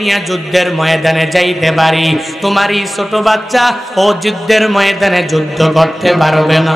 নিয়ে যুদ্ধের ময়দানে যাইতে পারি। তোমারই ছোট বাচ্চা, ও যুদ্ধের ময়দানে যুদ্ধ করতে পারবে না।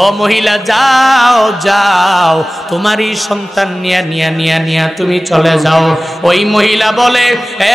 ও মহিলা, যাও যাও, তোমারই সন্তান নিয়ে নিয়ে নিয়ে নিয়ে তুমি চলে যাও। ওই মহিলা বলে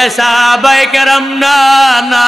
এসা বাইকেরাম না না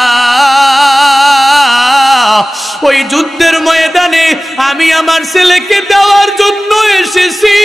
ওই যুদ্ধের ময়দানে আমি আমার ছেলেকে দেওয়ার জন্য এসেছি।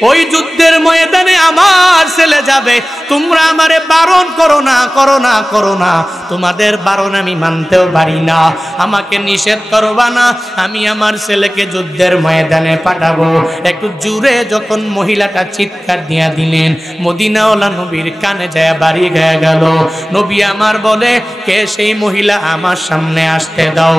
ওই যুদ্ধের ময়দানে আমার ছেলে যাবে। তোমরা আমারে বারণ করো না করো না করো না। তোমাদের বারণ আমি মানতেও পারি না। আমাকে নিষেধ করবা না। আমি আমার ছেলেকে যুদ্ধের ময়দানে পাঠাবো। একটু জুড়ে যখন মহিলাটা চিৎকার দিয়া দিলেন, মদিনাওয়ালা নবীর কানে যায় বাড়ি গয়ে গেল। নবী আমার বলে, কে সেই মহিলা আমার সামনে আসতে দাও?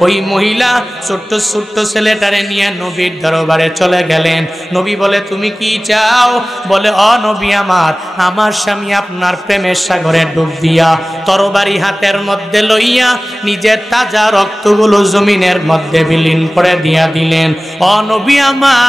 ওই মহিলা ছোট্ট ছোট্ট ছেলেটারে নিয়ে নবীর দরবারে চলে গেলেন। নবী বলে, তুমি কি চাও? বলে, অ নবী আমার আমার স্বামী আপনার প্রেমের সাগরে ডুব দিয়া তরবারি হাতের মধ্যে লইয়া নিজের তাজা রক্তগুলো জমিনের মধ্যে বিলীন করে দিয়া দিলেন। অ নবী আমার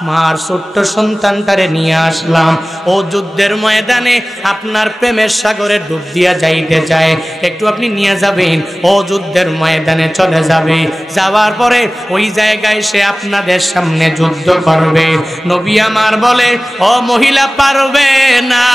আমার ছোট্ট সন্তানটারে নিয়ে আসলাম। ও যুদ্ধের ময়দানে আপনার প্রেমের সাগরে ডুব দিয়া যাইতে চায়। একটু আপনি নিয়ে যাবেন, ও যুদ্ধের ময়দানে চলে যাবে। যাওয়ার পরে ওই জায়গায় সে আপনাদের সামনে যুদ্ধ করবে। নবী আমার বলে, ও মহিলা, পারবে না।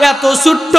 এত ছোট্ট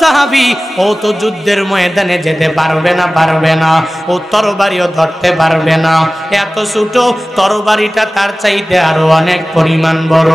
সাহাবি, ও তো যুদ্ধের ময়দানে যেতে পারবে না পারবে না। ও তরবারিও ধরতে পারবে না। এত ছোট তরবারিটা তার চাইতে আরও অনেক পরিমাণ বড়।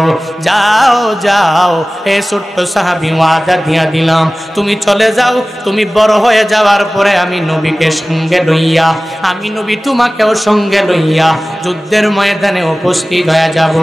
যাও যাও, এ ছোট্ট সাহাবি ওয়াদা দিয়া দিলাম। তুমি চলে যাও, তুমি বড় হয়ে যাওয়ার পরে আমি নবীকে সঙ্গে লইয়া, আমি নবী তোমাকেও সঙ্গে লইয়া যুদ্ধের ময়দানে উপস্থিত হয়ে যাব।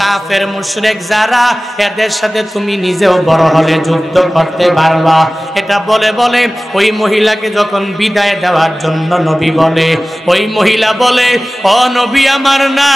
কাফের, মুশরেক যারা, এদের সাথে তুমি নিজেও বড় হলে যুদ্ধ করতে পারবা। এটা বলে বলে, ওই মহিলাকে যখন বিদায় দেওয়ার জন্য নবী বলে, ওই মহিলা বলে, ও নবী আমার না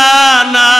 না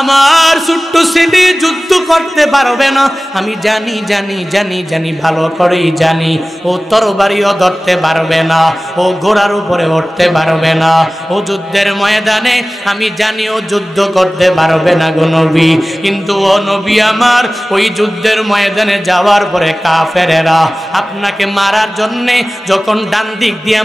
আমার ছোট্ট ছেলে যুদ্ধ করতে পারবে না। আমি জানি জানি জানি জানি, ভালো করেই জানি। ও তরবারিও ধরতে পারবে না, ও ঘোড়ার উপরে উঠতে পারবে না। ও যুদ্ধের ময়দানে আমি জানি ও যুদ্ধ করতে পারবে না গো নবী। কিন্তু ও নবী আমার, ওই যুদ্ধের ময়দানে যাওয়ার পরে কাফেরেরা আপনাকে মারার জন্যে যখন ডান দিক দিয়ে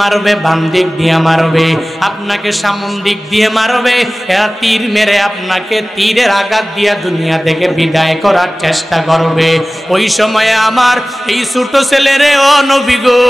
মারবে, বাম দিক দিয়ে মারবে, আপনাকে সামন দিক দিয়ে মারবে এরা তীর মেরে আপনাকে তীরের আঘাত দিয়া দুনিয়া থেকে বিদায় করার চেষ্টা করবে। ওই সময়ে আমার এই ছোট ছেলেরে, ও নবী গো,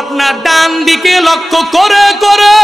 আপনার ডান দিকে লক্ষ্য করে করে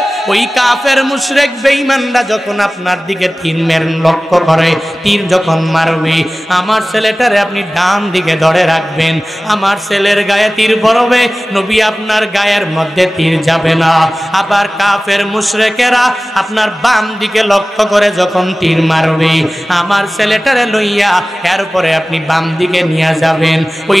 ওই কাফের মুশরেক বেঈমানরা যখন আপনার দিকে তীর মের লক্ষ্য করে, তীর যখন মারবে, আমার ছেলেটারে আপনি ডান দিকে ধরে রাখবেন। আমার ছেলের গায়ে তীর পড়বে, নবী আপনার গায়ের মধ্যে তীর যাবে না। আবার কাফের মুশরেকেরা আপনার বাম দিকে লক্ষ্য করে যখন তীর মারবে, আমার ছেলেটারে লইয়া এরপরে আপনি বাম দিকে নিয়ে যাবেন। ওই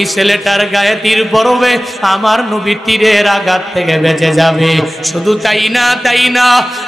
ছেলেটার গায়ে তীর পড়বে, আমার নবী তীরের আঘাত থেকে বেঁচে যাবে। শুধু তাই না তাই না,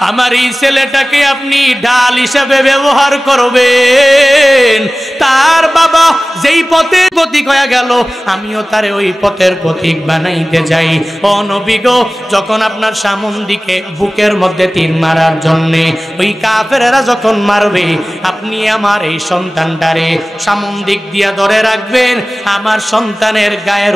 আমার এই ছেলেটাকে আপনি ঢাল হিসাবে ব্যবহার করবেন। তার বাবা যেই পথে প্রতীক হয়ে গেল, আমিও তারে ওই পথের প্রতীক বানাইতে যাই। অনবিগ যখন আপনার সামন দিকে বুকের মধ্যে তীর মারার জন্যে, ওই কাফেরেরা যখন মারবে, আপনি আমার এই সন্তানটারে সামন দিক দিয়া ধরে রাখবেন, আমার সন্তানের গায়ের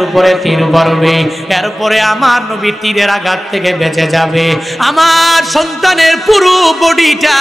উপরে তীর পড়বে, এরপরে আমার নবী তীরের আঘাত থেকে বেঁচে যাবে। আমার সন্তানের পুরো বডিটা,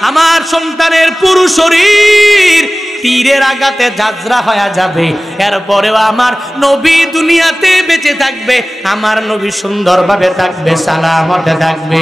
আমার সন্তানের পুরো শরীর তীরের আঘাতে যাত্রা হয়ে যাবে। এরপরেও আমার নবী দুনিয়াতে বেঁচে থাকবে, আমার নবী সুন্দরভাবে থাকবে, সালামতে থাকবে।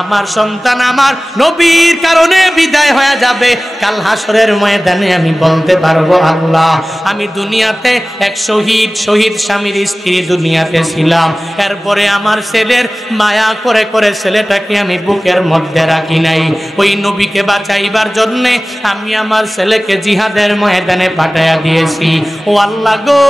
আমার সন্তান আমার নবীর কারণে বিদায় হয়ে যাবে। কাল হাসরের ময়দানে আমি বলতে পারব, আল্লাহ, আমি দুনিয়াতে এক শহীদ শহীদ স্বামীর স্ত্রী দুনিয়াতে ছিলাম। এরপরে আমার ছেলের মায়া করে করে ছেলেটাকে আমি বুকের মধ্যে রাখি নাই। ওই নবীকে বাঁচাইবার জন্যে আমি আমার ছেলেকে জিহাদের ময়দানে পাঠাইয়া দিয়েছি। ও আল্লাহ গো,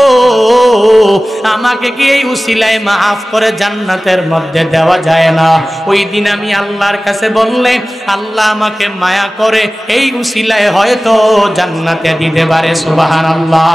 আমাকে কি এই উসিলায় মাফ করে জান্নাতের মধ্যে দেওয়া যায় না? ওই দিন আমি আল্লাহর কাছে বললে, আল্লাহ আমাকে মায়া করে এই উসিলায় হয়তো জান্নাতে দিতে পারে সুবাহান আল্লাহ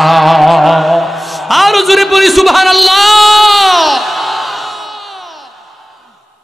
আর জোরে পড়ি সুবহান আল্লাহ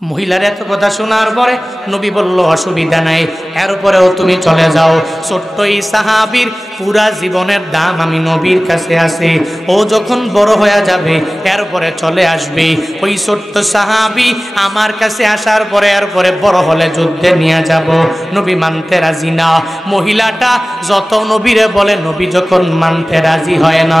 মহিলার এত কথা শোনার পরে নবী বলল, অসুবিধা নাই, এর উপরেও তুমি চলে যাও। ছোট্ট এই সাহাবির পুরা জীবনের দাম আমি নবীর কাছে আছে ও যখন বড় হয়ে যাবে, এরপরে চলে আসবে। ওই ছোট্ট সাহাবি আমার কাছে আসার পরে, এরপরে বড় হলে যুদ্ধে নিয়ে যাব। নবী মানতে রাজি না। মহিলাটা যত নবীরে বলে, নবী যখন মানতে রাজি হয় না।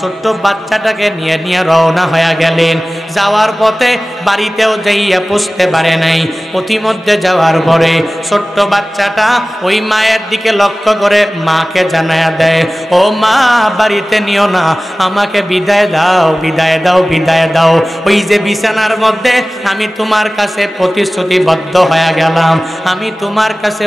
ছোট্ট বাচ্চাটাকে নিয়ে নিয়ে রওনা হয়ে গেলেন। যাওয়ার পথে বাড়িতেও যাইয়া পুষতে পারে নাই। অতিমধ্যে যাওয়ার পরে ছোট্ট বাচ্চাটা ওই মায়ের দিকে লক্ষ্য করে মাকে জানায়া দেয়। ও মা, বাড়িতে নিও না। আমাকে বিদায় দাও বিদায় দাও বিদায় দাও। ওই যে বিছানার মধ্যে আমি তোমার কাছে প্রতিশ্রুতিবদ্ধ হয়ে গেলাম। আমি তোমার কাছে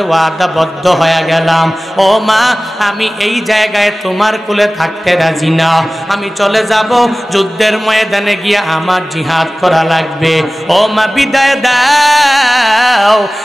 ওয়াদাবদ্ধ হয়ে গেলাম। ও মা, আমি এই জায়গায় তোমার কুলে থাকতে রাজি না। আমি চলে যাব, যুদ্ধের ময়দানে গিয়ে আমার জিহাদ করা লাগবে। ও মা, বিদায় দাও।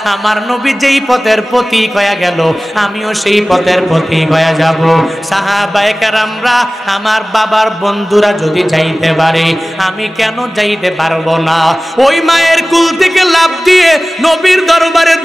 আমার নবী যেই পথের প্রতীক হয়ে গেল, আমিও সেই পথের প্রতীক হয়ে যাব। সাহাবায়ে কেরামরা, আমার বাবার বন্ধুরা যদি যাইতে পারে, আমি কেন যাইতে পারব না? ওই মায়ের কুল থেকে লাভ দিয়ে নবীর দরবারে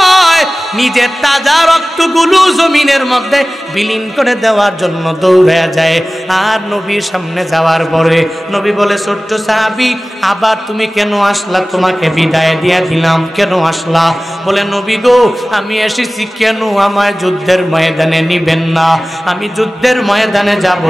দৌড়ায় নিজের তাজা রক্তগুলো জমিনের মধ্যে বিলীন করে দেওয়ার জন্য দৌড়ে যায়। আর নবীর সামনে যাওয়ার পরে নবী বলে, ছোট্ট সাহাবি, আবার তুমি কেন আসলা? তোমাকে বিদায় দিয়ে দিলাম। কেন আসলা? বলে, নবী গো, আমি এসেছি কেন? আমায় যুদ্ধের ময়দানে নিবেন না। আমি যুদ্ধের ময়দানে যাব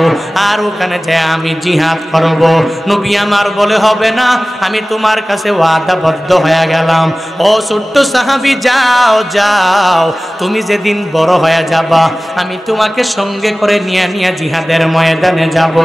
আর ওখানে যায় আমি জিহাদ করব। নবী আমার বলে, হবে না, আমি তোমার কাছে ওয়াদাবদ্ধ হয়ে গেলাম। ও ছোট্ট সাহাবি যাও যাও। তুমি যেদিন বড় হয়ে যাবা, আমি তোমাকে সঙ্গে করে নিয়ে নিয়ে জিহাদের ময়দানে যাব।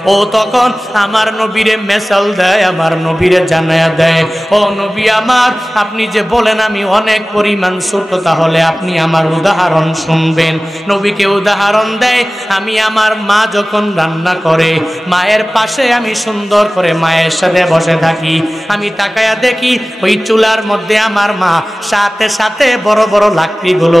ও তখন আমার নবীরে মেসাল দেয়, আমার নবীরে জানায়া দেয়। ও নবী আমার, আপনি যে বলেন আমি অনেক পরিমাণ ছোট, তাহলে আপনি আমার উদাহরণ শুনবেন। নবীকে উদাহরণ দেয়, আমি আমার মা যখন রান্না করে, মায়ের পাশে আমি সুন্দর করে মায়ের সাথে বসে থাকি। আমি তাকায়া দেখি, ওই চুলার মধ্যে আমার মা সাথে সাথে বড় বড় লাকড়িগুলো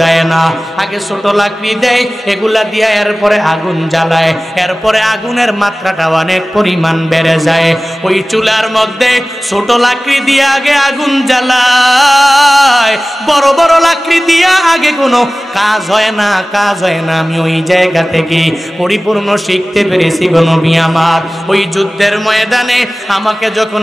দেয় না। আগে ছোট লাকড়ি দেয়, এগুলা দিয়ে এরপরে আগুন জ্বালায়। এরপরে আগুনের মাত্রাটা অনেক পরিমাণ বেড়ে যায়। ওই চুলার মধ্যে ছোট লাকড়ি দিয়ে আগে আগুন জ্বালায়। বড় বড় লাকড়ি দিয়া আগে কোনো কাজ হয় না, কাজ হয় না। আমি ওই জায়গা থেকে পরিপূর্ণ শিখতে পেরেছি নবী আমার। ওই যুদ্ধের ময়দানে আমাকে যখন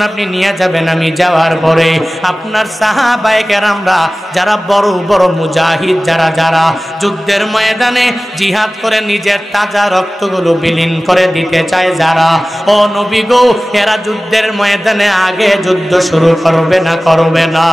আপনি নিয়ে যাবেন আমি যাওয়ার পরে, আপনার সাহাবায়ে কেরামরা যারা বড় বড় মুজাহিদ যারা যারা যুদ্ধের ময়দানে জিহাদ করে নিজের তাজা রক্তগুলো বিলীন করে দিতে চায় যারা। ও নবী গো, এরা যুদ্ধের ময়দানে আগে যুদ্ধ শুরু করবে না করবে না।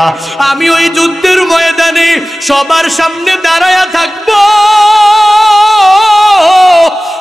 আমি ওই যুদ্ধের ময়দানে সবার সামনে দাঁড়ায়া থাকব।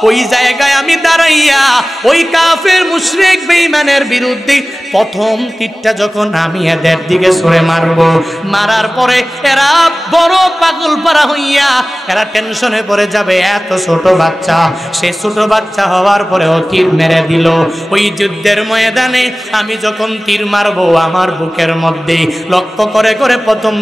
ওই জায়গায় আমি দাঁড়াইয়া ওই কাফের মুশরিক বেঈমানের বিরুদ্ধে প্রথম তীরটা যখন আমি এদের দিকে সরে মারবো, মারার পরে এরা বড় পাগল পারা হইয়া এরা টেনশনে পড়ে যাবে, এত ছোট বাচ্চা। সে ছোট বাচ্চা হওয়ার পরে ও তীর মেরে দিল। ওই যুদ্ধের ময়দানে আমি যখন তীর মারবো, আমার বুকের মধ্যে লক্ষ্য করে করে প্রথম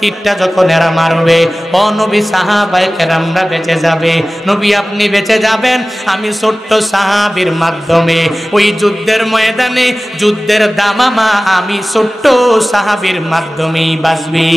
তীরটা যখন এরা মারবে অনবী নবী সাহাবাই কেরামরা বেঁচে যাবে। নবী আপনি বেঁচে যাবেন? আমি ছোট্ট সাহাবির মাধ্যমে। ওই যুদ্ধের ময়দানে যুদ্ধের দামামা আমি ছোট্ট সাহাবির মাধ্যমেই বাঁচবি।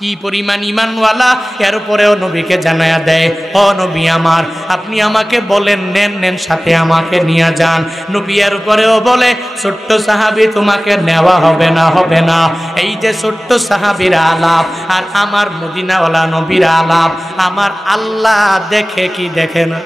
কি পরিমাণ ইমানওয়ালা এরপরেও নবীকে জানায়া দেয়, ও নবী আমার, আপনি আমাকে বলেন, নেন নেন, সাথে আমাকে নিয়ে যান। নবী এর উপরেও বলে, ছোট্ট সাহাবি, তোমাকে নেওয়া হবে না হবে না। এই যে ছোট্ট সাহাবির আলাপ, আর আমার মদিনাওয়ালা নবীর আলাপ, আমার আল্লাহ দেখে কি দেখে না?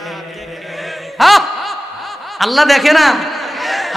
আল্লাহ দেখে না?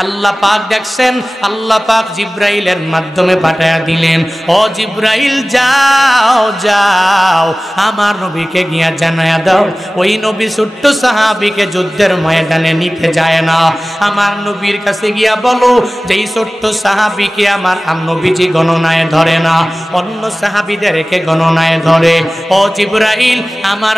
আল্লাহ পাক দেখছেন, আল্লাহ পাক জিব্রাইলের মাধ্যমে পাঠায়া দিলেন। ও জিব্রাইল, যাও যাও, আমার নবীকে গিয়া জানায়া দাও। ওই নবী ছোট্ট সাহাবিকে যুদ্ধের ময়দানে নিতে যায় না। আমার নবীর কাছে গিয়া বলো যে এই ছোট্ট সাহাবিকে আমার নবীজি গণনায় ধরে না, অন্য সাহাবিদের সাহাবিদেরকে গণনায় ধরে। ও জিব্রাইল, আমার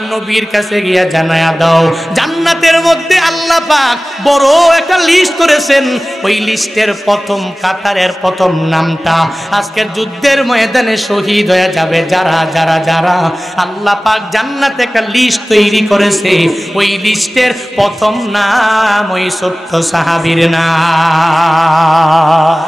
নবীর কাছে গিয়া জানায়া দাও। জান্নাতের মধ্যে আল্লাহ পাক বড় একটা লিস্ট করেছেন। ওই লিস্টের প্রথম কাতারের প্রথম নামটা। আজকের যুদ্ধের ময়দানে শহীদ হয়ে যাবে যারা যারা যারা। আল্লাহ পাক জান্নাতে একটা লিস্ট তৈরি করেছে। ওই লিস্টের প্রথম নাম ওই সত্য সাহাবীর নাম।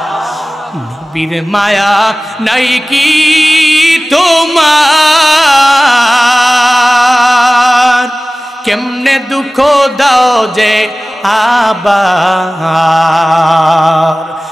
নবীর মায়া নাই কি তোমার? কেমনে দুঃখ দাও যে আবার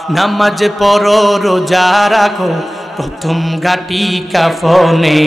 নামাজ পড়ো, রোজা রাখো, প্রথম গাটি কাফনে।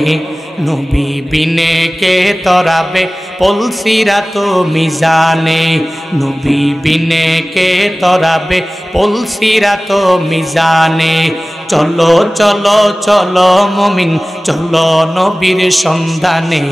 নবী বিনে কে তরাবে পলসিরা তো মিজানে। নবী বিনে কে তরাবে পলসিরা তো মিজানে। চলো চলো চলো, মমিন, চলো নবীর সন্ধানে।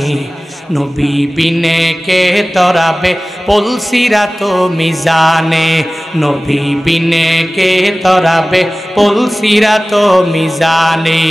নবী বিনে কে তরাবে, পলসিরা তো মিজানে। নবী বিনে কে তরাবে, পলসিরা তো মিজানে।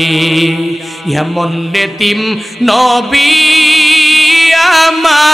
এমন রেতিম নবী আমার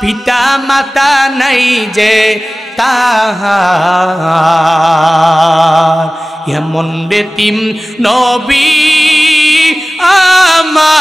পিতা মাতা নাই যে তাহার। এমন বেতিম নবী আমার।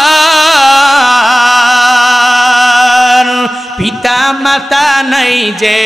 পিতা মাতা নাই যে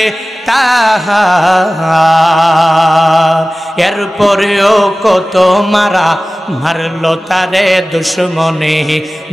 এরপরেও কত মারা মারল তারে দুশ্মনে।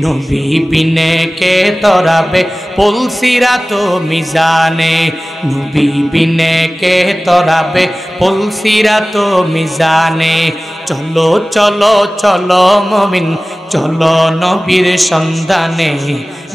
নবী বিনে কে তরাবে, পলসিরা তো মিজানে। নবী বিনে কে তরাবে, পলসিরা তো মিজানে। চলো চলো চলো মমিন, চলো নবীর সন্ধানে।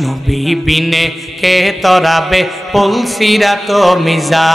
নবী বিনে কে তরাবে, পলসিরা তো মিজানে।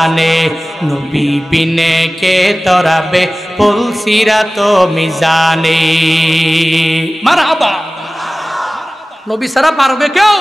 নবী বিনে কে তরাবে, পলসিরা তো মিজানে। মারহাবা নবী সারা পারবে কেউ?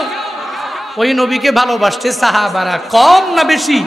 ওই নবীকে ভালোবাসছে সাহাবারা কম না বেশি?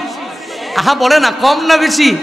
আহা, বলে না, কম না বেশি?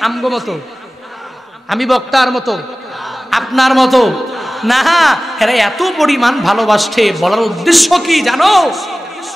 আমগো মতো? আমি বক্তার মতো? আপনার মতো? না, এরা এত পরিমাণ ভালোবাসছে বলার উদ্দেশ্য কি জানো?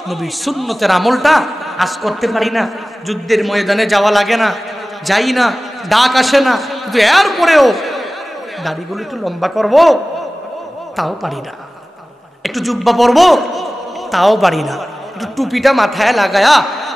নবীর সুন্নতের আমলটা আজ করতে পারি না, যুদ্ধের ময়দানে যাওয়া লাগে না, যাই না, ডাক আসে না, কিন্তু এরপরেও দাড়িগুলো একটু লম্বা করব, তাও পারি না। একটু জুব্বা পরব, তাও পারি না। একটু টুপিটা মাথায় লাগায়া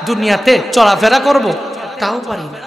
দুনিয়াতে চলাফেরা করব, তাও পারি না।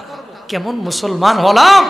কেমন মুসলমান হলাম,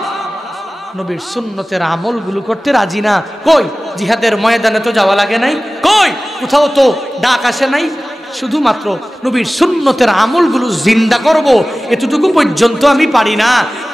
নবীর সুন্নতের আমলগুলো করতে রাজি না। কই, জিহাদের ময়দানে তো যাওয়া লাগে নাই? কই, কোথাও তো ডাক আসে নাই? শুধুমাত্র নবীর সুন্নতের আমলগুলো জিন্দা করব, এতটুকু পর্যন্ত আমি পারি না।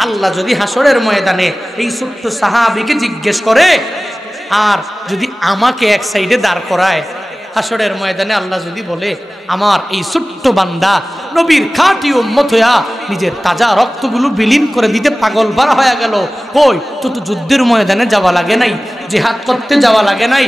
আল্লাহ যদি হাসরের ময়দানে এই ছোট্ট সাহাবিকে জিজ্ঞেস করে, আর যদি আমাকে এক সাইডে দাঁড় করায়, হাসরের ময়দানে আল্লাহ যদি বলে, আমার এই ছোট্ট বান্দা নবীর খাঁটি উম্মত হইয়া নিজের তাজা রক্তগুলো বিলীন করে দিতে পাগল পারা হয়ে গেল। কই তো তো যুদ্ধের ময়দানে যাওয়া লাগে নাই, জেহাদ করতে যাওয়া লাগে নাই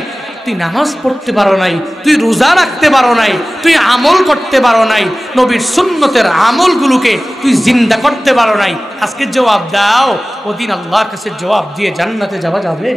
তুই নামাজ পড়তে পারো নাই তুই রোজা রাখতে পারো নাই তুই আমল করতে পারো নাই নবীর সুন্নতের আমলগুলোকে তুই জিন্দা করতে পারো নাই আজকে জবাব দাও ওদিন আল্লাহর কাছে জবাব দিয়ে জান্নাতে যাওয়া যাবে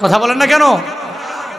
কথা বলেন না কেন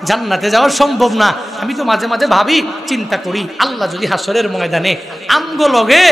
জান্নাতে যাওয়া সম্ভব না আমি তো মাঝে মাঝে ভাবি চিন্তা করি আল্লাহ যদি হাসরের ময়দানে আমগো লগে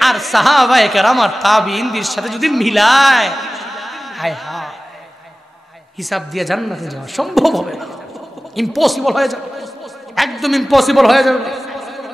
আর সাহাবায়ে আমার তাবিনদের সাথে যদি মিলায় হায় হায় হিসাব দিয়ে জান্নাতে যাওয়া সম্ভব হবে না ইম্পসিবল হয়ে যাবে। একদম ইম্পসিবল হয়ে যাবে।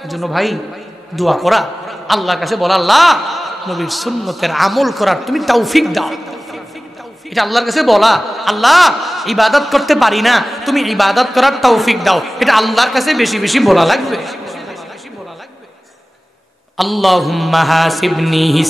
জন্য ভাই, দোয়া করা, আল্লাহর কাছে বলা, আল্লাহ, নবীর সুন্নতের আমল করার তুমি তৌফিক দাও। এটা আল্লাহর কাছে বলা, আল্লাহ, ইবাদত করতে পারি না, তুমি ইবাদত করার তৌফিক দাও। এটা আল্লাহর কাছে বেশি বেশি বলা লাগবে। আল্লাহুম্মা হাসিবনি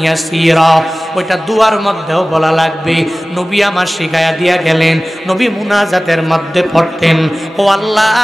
ইয়াসীরা ওইটা দুয়ার মধ্যেও বলা লাগবে। নবী আমার শিখায়া দিয়া গেলেন, নবী মুনাজাতের মধ্যে পড়তেন। ও আল্লাহ,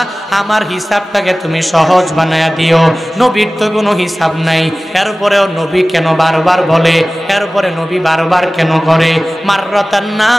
আমার হিসাবটাকে তুমি সহজ বানায়া দিও। নবীর তো কোনো হিসাব নাই। এরপরেও নবী কেন বারবার বলে? এরপরে নবী বারবার কেন করে? মাররতান না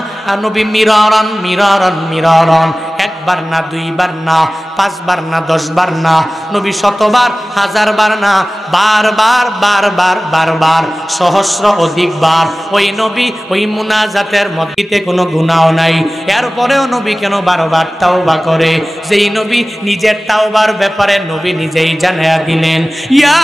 নবী মিররন মিররন মিররন। একবার না, দুইবার না, পাঁচবার না, দশবার না। নবী শতবার, হাজারবার না, বারবার বারবার বারবার, সহস্র অধিকবার। ওই নবী, ওই মুনাজাতের মধ্যে কোনো গুণাও নাই। এরপরেও নবী কেন বারবার তাওবা করে? যেই নবী নিজের তাওবার ব্যাপারে নবী নিজেই জানায়া দিলেন, ইয়া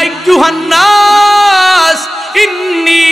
আইয়ুহান্নাস, ইন্নী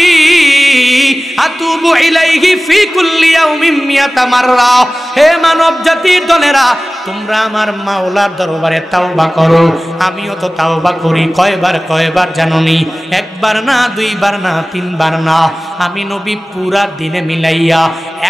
আতুবু ইলাইহি ফি কুল্লি ইয়াউমিন মিয়াতা মাররা হে মানব জাতির দলেরা তোমরা আমার মাওলার দরবারে তাওবা করো। আমিও তো তাওবা করি, কয়বার কয়বার জাননি? একবার না, দুইবার না, তিনবার না। আমি নবী পুরা দিনে মিলাইয়া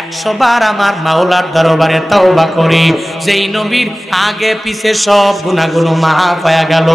একশো বার আমার মাওলার দরবারে তাওবা করি। যেই নবীর আগে পিছে সব গুণাগুলো মাফ হয়ে গেল।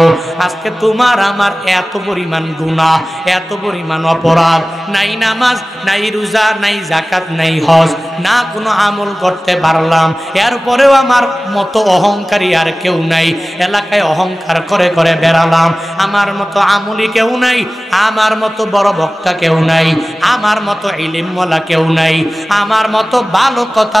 আজকে তোমার আমার এত পরিমাণ গুণা এত পরিমাণ অপরাধ। নাই নামাজ, নাই রোজা, নাই জাকাত নাই হজ, না কোনো আমল করতে পারলাম। এরপরেও আমার মতো অহংকারী আর কেউ নাই। এলাকায় অহংকার করে করে বেড়ালাম। আমার মতো আমলি কেউ নাই, আমার মতো বড় বক্তা কেউ নাই, আমার মতো ইলিমওয়ালা কেউ নাই, আমার মতো ভালো কথা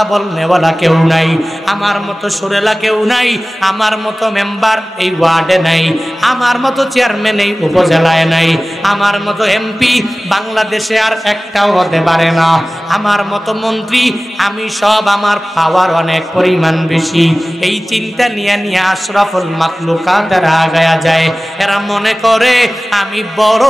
বলনেওয়ালা কেউ নাই। আমার মতো সুরেলা কেউ নাই। আমার মতো মেম্বার এই ওয়ার্ডে নাই। আমার মতো চেয়ারম্যান এই উপজেলায় নাই। আমার মতো এমপি বাংলাদেশে আর একটাও হতে পারে না। আমার মতো মন্ত্রী, আমি সব আমার পাওয়ার অনেক পরিমাণ বেশি। এই চিন্তা নিয়ে নিয়ে আশরাফুল মাতলুকাতের আগায়া যায়। এরা মনে করে, আমি বড়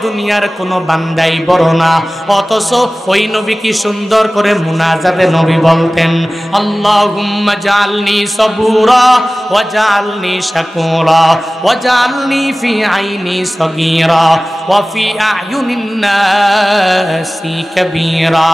দুনিয়ার কোনো বান্দাই বড় না। অথচ ওই নবী কি সুন্দর করে মুনাজাতে নবী বলতেন, আল্লাহুম্মা জালনি সবুরা ওয়া জালনি শাকুরা ওয়া জালনি ফি আইনি সগীরা ওয়া ফি আয়ুনিন নাসি কাবীরা।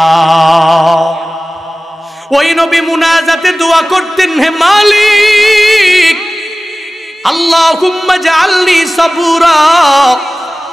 ওই নবী মুনাজাতে দোয়া করতেন, হে মালিক, আল্লাহুম্মা জাআলনি সাবুরা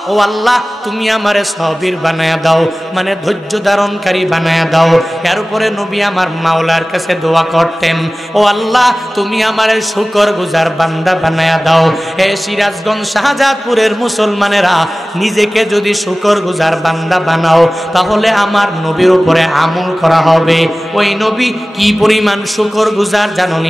ও আল্লাহ, তুমি আমারে সবির বানায়া দাও মানে ধৈর্য ধারণকারী বানায়া দাও। এর উপরে নবী আমার মাওলার কাছে দোয়া করতেন, ও আল্লাহ, তুমি আমারে শুকর গুজার বান্দা বানায়া দাও। এ সিরাজগঞ্জ শাহজাদপুরের মুসলমানেরা, নিজেকে যদি শুকর গুজার বান্দা বানাও, তাহলে আমার নবীর উপরে আমল করা হবে। ওই নবী, কি পরিমাণ শুকর গুজার জাননি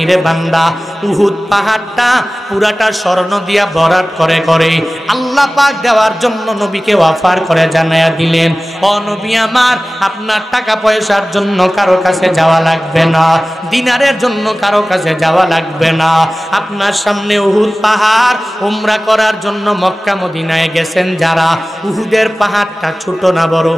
বান্দা? উহুদ পাহাড়টা পুরাটা স্বর্ণ দিয়া বরাট করে করে। আল্লাহ পাক দেওয়ার জন্য নবীকে অফার করে জানায়া দিলেন, ও নবী আমার, আপনার টাকা পয়সার জন্য কারও কাছে যাওয়া লাগবে না, দিনারের জন্য কারও কাছে যাওয়া লাগবে না। আপনার সামনে উহুদ পাহাড় উমরা করার জন্য মক্কা মদিনায় গেছেন যারা। উহুদের পাহাড়টা ছোট না বড়?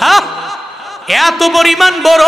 হ্যাঁ এত পরিমাণ বড়?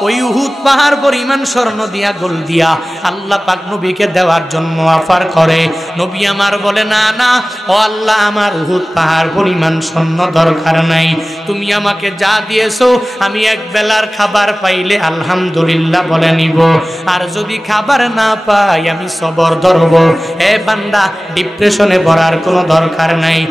ওই উহুদ পাহাড় পরিমাণ স্বর্ণ দিয়া, গোল দিয়া আল্লাহ পাক নবীকে দেওয়ার জন্য অফার করে। নবী আমার বলে, না না, ও আল্লাহ, আমার উহুদ পাহাড় পরিমাণ স্বর্ণ দরকার নাই। তুমি আমাকে যা দিয়েছ, আমি এক বেলার খাবার পাইলে আলহামদুলিল্লাহ বলে নিব। আর যদি খাবার না পাই, আমি সবর ধরব। এ বান্দা ডিপ্রেশনে পড়ার কোনো দরকার নাই।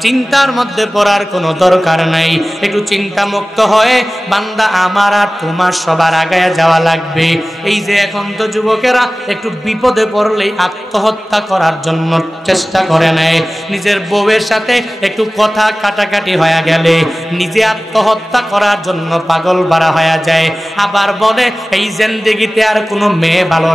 চিন্তার মধ্যে পড়ার কোনো দরকার নাই। একটু চিন্তা মুক্ত হয়ে, বান্দা, আমার আর তোমার সবার আগায় যাওয়া লাগবে। এই যে এখন তো যুবকেরা একটু বিপদে পড়লেই আত্মহত্যা করার জন্য চেষ্টা করে নেয়। নিজের বউয়ের সাথে একটু কথা কাটাকাটি হয়ে গেলে নিজে আত্মহত্যা করার জন্য পাগল বাড়া হয়ে যায়। আবার বলে, এই জেন্দিগিতে আর কোনো মেয়ে ভালো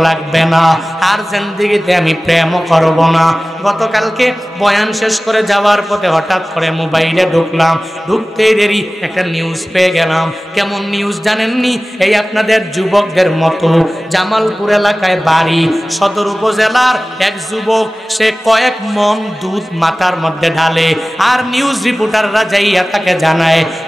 লাগবে না। আর জেন্দিগিতে আমি প্রেমও করব না। গতকালকে বয়ান শেষ করে যাওয়ার পথে হঠাৎ করে মোবাইলে ঢুকলাম। ঢুকতেই দেরি, একটা নিউজ পেয়ে গেলাম। কেমন নিউজ জানেননি? এই আপনাদের যুবকদের মতো। জামালপুর এলাকায় বাড়ি, সদর উপজেলার এক যুবক, সে কয়েক মন দুধ মাথার মধ্যে ঢালে আর নিউজ রিপোর্টাররা যাইয়া তাকে জানায়,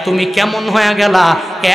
তুমি কেমন হয়ে গেলা?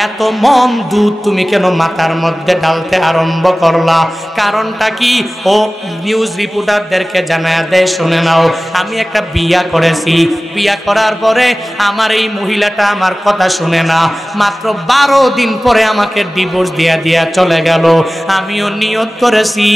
এত মন দুধ তুমি কেন মাথার মধ্যে ঢালতে আরম্ভ করলা? কারণটা কি? ও নিউজ রিপোর্টারদেরকে জানায় দেয়, শুনে নাও, আমি একটা বিয়া করেছি। বিয়া করার পরে আমার এই মহিলাটা আমার কথা শুনে না। মাত্র বারো দিন পরে আমাকে ডিভোর্স দিয়া দিয়া চলে গেল। আমিও নিয়ত করেছি,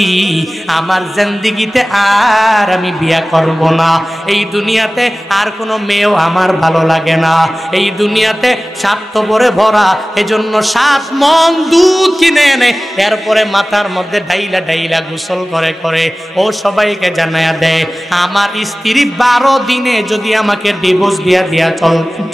আমার জিন্দিগিতে আর আমি বিয়া করব না। এই দুনিয়াতে আর কোনো মেয়েও আমার ভালো লাগে না। এই দুনিয়াতে স্বার্থপরে ভরা, এজন্য সাত মন দুধ কিনে এনে এরপরে মাথার মধ্যে ডাইলা ডাইলা গোসল করে করে। ও সবাইকে জানায়া দেয়, আমার স্ত্রী বারো দিনে যদি আমাকে ডিভোর্স দিয়া দিয়া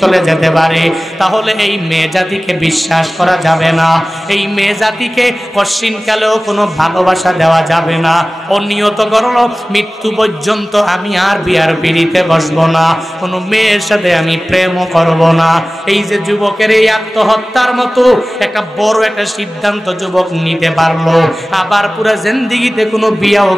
চলে যেতে পারে, তাহলে এই মেয়ে জাতিকে বিশ্বাস করা যাবে না। এই মেয়ে জাতিকে কশ্চিনকালেও কোনো ভালোবাসা দেওয়া যাবে না। ও নিয়ত করল, মৃত্যু পর্যন্ত আমি আর বিয়ার পিড়িতে বসবো না। কোনো মেয়ের সাথে আমি প্রেমও করব না। এই যে যুবকের এই আত্মহত্যার মতো একটা বড় একটা সিদ্ধান্ত যুবক নিতে পারল। আবার পুরো জিন্দিগিতে কোনো বিয়াও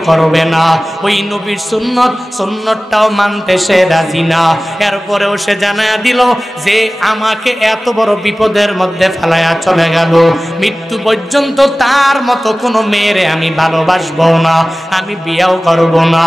করবে না। ওই নবীর সুন্নত, সুন্নতটাও মানতে সে রাজি না। এরপরেও সে জানায়া দিল যে, আমাকে এত বড় বিপদের মধ্যে ফেলায়া চলে গেল। মৃত্যু পর্যন্ত তার মতো কোনো মেয়েরে আমি ভালোবাসবো না, আমি বিয়াও করব না।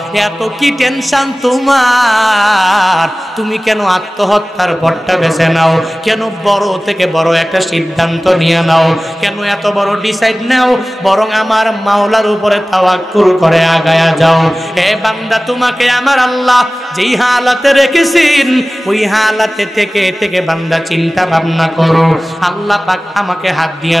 এত কি টেনশন তোমার? তুমি কেন আত্মহত্যার পথটা বেছে নাও? কেন বড় থেকে বড় একটা সিদ্ধান্ত নিয়ে নাও? কেন এত বড় ডিসাইড নাও? বরং আমার মাওলার উপরে তাওয়াক্কুল করে আগায়া যাও। এ বান্দা, তোমাকে আমার আল্লাহ যেই হালাতে রেখেছেন, ওই হালাতে থেকে থেকে বান্দা চিন্তা ভাবনা করো। আল্লাহ পাক আমাকে হাত দিয়া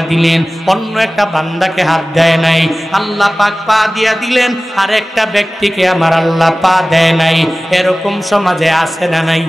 দিলেন, অন্য একটা বান্দাকে হাত দেয় নাই। আল্লাহ পাক পা দিয়া দিলেন আর একটা ব্যক্তিকে আমার আল্লাহ পা দেয় নাই। এরকম সমাজে আসে না নাই?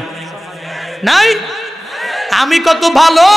নাই? আমি কত ভালো?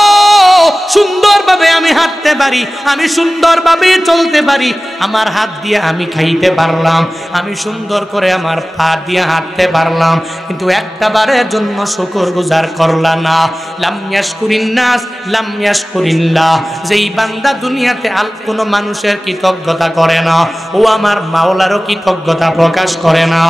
সুন্দরভাবে আমি হাঁটতে পারি, আমি সুন্দরভাবে চলতে পারি। আমার হাত দিয়ে আমি খাইতে পারলাম, আমি সুন্দর করে আমার পা দিয়ে হাঁটতে পারলাম। কিন্তু একটা বারের জন্য শুকর গুজার করলাম না। লামিয়াস করিন্নাস লামিয়াস করিল্লা যেই বান্দা দুনিয়াতে আল কোনো মানুষের কৃতজ্ঞতা করে না, ও আমার মাওলারও কৃতজ্ঞতা প্রকাশ করে না।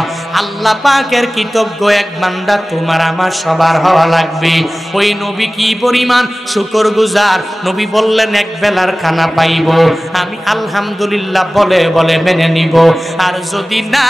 আল্লাহ পাকের কৃতজ্ঞ এক বান্দা, তোমার আমার সবার হওয়া লাগবে। ওই কি পরিমাণ শুকর গুজার নবী বললেন, এক বেলার খানা পাইব। আমি আলহামদুলিল্লাহ বলে বলে মেনে নিব। আর যদি না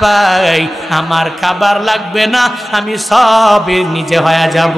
পাই, আমার খাবার লাগবে না, আমি সবে নিজে হয়ে যাব।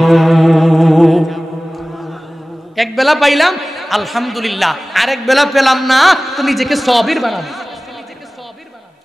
এক বেলা পাইলাম, আলহামদুলিল্লাহ। আরেক বেলা পেলাম না, তো নিজেকে সবির বানাবো।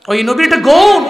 ওই নবীর একটা গুণ।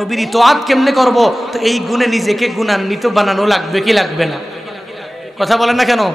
নবীর ইতোয়াত কেমনে করব? তো এই গুণে নিজেকে গুণান্বিত বানানো লাগবে কি লাগবে না? কথা বলেন না কেন?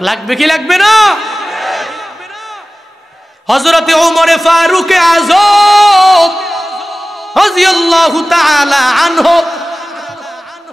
লাগবে কি লাগবে না? হজরতে ওমরে ফারুকে আজম রাদিয়াল্লাহু তাআলা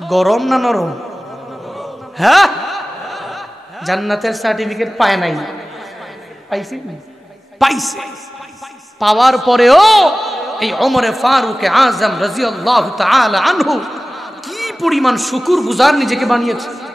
গরম না নরম? হ্যাঁ? জান্নাতের সার্টিফিকেট পায় নাই। পাইছি পাইছে। পাওয়ার পরেও এই অমরে ফারুকে আজম রাজিয়াল্লাহু তাআলা আনহু কি পরিমাণ শুকুর গুজার নিজেকে বানিয়েছে।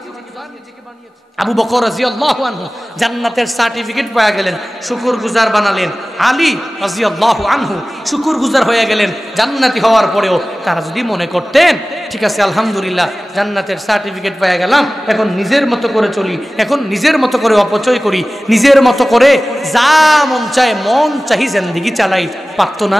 আবু বকর রাজিয়াল্লাহু আনহু জান্নাতের সার্টিফিকেট পেয়ে গেলেন শুকুর গুজার বানালেন। আলী রাজিয়াল্লাহু আনহু শুকুর গুজার হয়ে গেলেন, জান্নাতি হওয়ার পরেও তারা যদি মনে করতেন, ঠিক আছে, আলহামদুলিল্লাহ, জান্নাতের সার্টিফিকেট পেয়ে গেলাম, এখন নিজের মতো করে চলি, এখন নিজের মতো করে অপচয় করি, নিজের মতো করে যা মন চায়, মন চাহি জিন্দিগি চালাই, পারত না?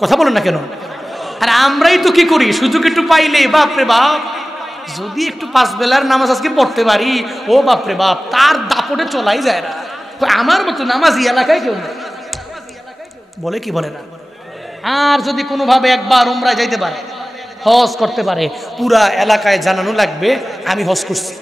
কথা বলেন না কেন? আর আমরাই তো কি করি? সুযোগ একটু পাইলে, বাপরে বাপ। যদি একটু পাঁচ বেলার নামাজ আজকে পড়তে পারি, ও বাপরে বাপ, তার দাপটে চলাই যায় না। আমার মতো নামাজ এই এলাকায় কেউ নেই। বলে কি বলে না? আর যদি কোনোভাবে একবার উমরা যাইতে পারে, হজ করতে পারে, পুরা এলাকায় জানানো লাগবে, আমি হজ করছি।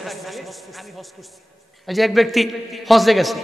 যে এক ব্যক্তি হজে গেছে,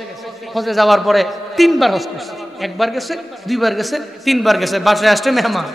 হজে যাওয়ার পরে তিনবার হজ করছে। একবার গেছে, দুইবার গেছে, তিনবার গেছে, বাসায় আসছে মেহমান।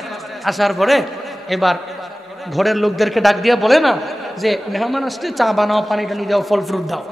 আসার পরে এবার ঘরের লোকদেরকে ডাক দিয়া বলে না যে, মেহমান আসছে, চা বানাও, পানি টানি দাও, ফল ফ্রুট দাও।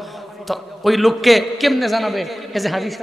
তো ওই লোককে কেমনে জানাবে? এই যে হাদিস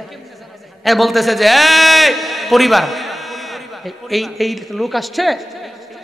এ বলতেছে যে পরিবার, এই এই লোক আসছে,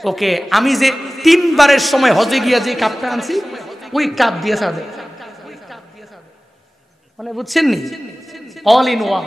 ওকে আমি যে তিনবারের সময় হজে গিয়া যে কাপটা আনছি, ওই কাপ দিয়ে সাদে মানে বুঝছেন নি? অল ইন ওয়ান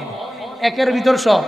একের ভিতর সব।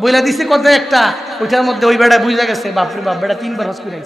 বইলা দিছে কত একটা, ওইটার মধ্যে ওই বেড়া বুঝা গেছে, বাপরে বাপ, বেড়া তিনবার হজ করে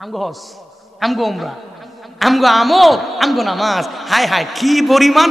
আমগো হজ, আমগো উমরা, আমগো আমল, আমগো নামাজ। হায় হায়, কি পরিমাণ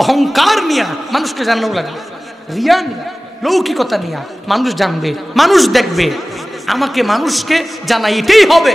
অহংকার নিয়া মানুষকে জানানো লাগবে। রিয়া নিয়া, লৌকিকতা নিয়া মানুষ জানবে, মানুষ দেখবে। আমাকে মানুষকে জানাইতেই হবে।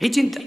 এই চিন্তা।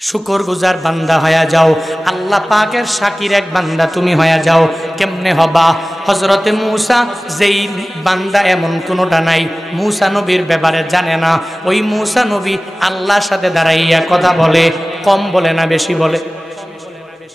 শুকর গুজার বান্দা হয়ে যাও। আল্লাহ পাকের শাকির এক বান্দা তুমি হয়ে যাও। কেমনে হবা? হজরতে মূসা, যেই বান্দা এমন কোনোটা নাই। মূসা নবীর ব্যাপারে জানে না। ওই মূসা নবী আল্লাহর সাথে দাঁড়াইয়া কথা বলে, কম বলে না বেশি বলে।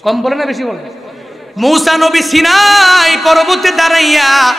কম বলে না বেশি বলে? মূসা নবী সিনাই পরবর্তী দাঁড়াইয়া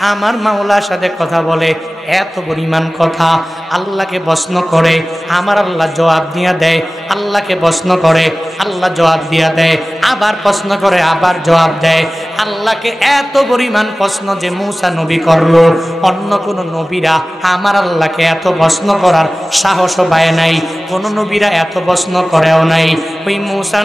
আমার মাওলার সাথে কথা বলে এত পরিমাণ কথা। আল্লাহকে প্রশ্ন করে, আমার আল্লাহ জবাব দিয়া দেয়, আল্লাহকে প্রশ্ন করে, আল্লাহ জবাব দিয়া দেয়, আবার প্রশ্ন করে, আবার জবাব দেয়। আল্লাহকে এত পরিমাণ প্রশ্ন যে মূসা নবী করল, অন্য কোন নবীরা আমার আল্লাহকে এত প্রশ্ন করার সাহসও পায় নাই, কোন নবীরা এত প্রশ্ন করেও নাই। ওই মূসা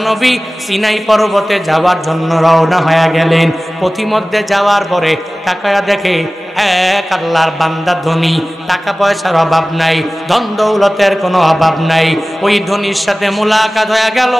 নবী সিনাই পর্বতে যাওয়ার জন্য রওনা হয়ে গেলেন। প্রতিমধ্যে যাওয়ার পরে তাকায়া দেখে এক আল্লাহর বান্দা ধনী, টাকা পয়সার অভাব নাই, ধন দৌলতের কোনো অভাব নাই। ওই ধনীর সাথে মুলাকাত হয়ে গেল।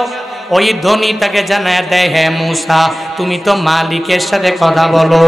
ওই ধনী তাকে জানায় দেয় হ্যাঁ মুসা, তুমি তো মালিকের সাথে কথা বলো।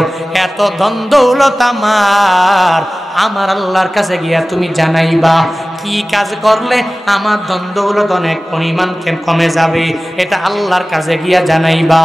এত ধন দৌলত আমার আমার আল্লাহর কাছে গিয়া তুমি জানাইবা। কি কাজ করলে আমার ধন দৌলত অনেক পরিমাণ কমে যাবে। এটা আল্লাহর কাছে গিয়া জানাইবা।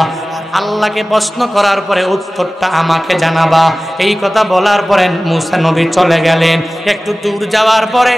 আল্লাহকে প্রশ্ন করার পরে উত্তরটা আমাকে জানাবা। এই কথা বলার পরে মুসা নবী চলে গেলেন। একটু দূর যাওয়ার পরে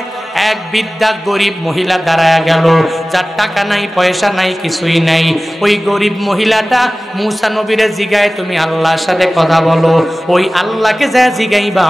এক বিদ্যা গরিব মহিলা দাঁড়ায় গেল। যার টাকা নাই, পয়সা নাই, কিছুই নাই। ওই গরিব মহিলাটা, মুসা নবীরে জিগায়, তুমি আল্লাহর সাথে কথা বলো। ওই আল্লাহকে যা জিগাইবা,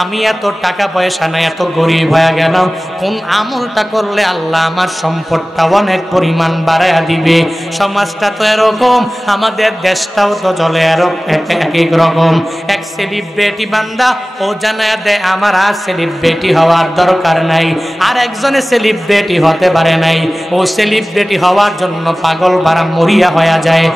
আমি এত টাকা, পয়সা নাই, এত গরিব হয়ে গেলাম। কোন আমলটা করলে আল্লাহ আমার সম্পদটা অনেক পরিমাণ বাড়াইয়া দিবে? সমাজটা তো এরকম, আমাদের দেশটাও তো চলে এক এক রকম। এক সেলিব্রেটি বান্দা, ও জানায় দেয়, আমার আর সেলিব্রেটি হওয়ার দরকার নাই। আর একজনে সেলিব্রিটি হতে পারে নাই। ও সেলিব্রিটি হওয়ার জন্য পাগল বারা মরিয়া হয়ে যায়।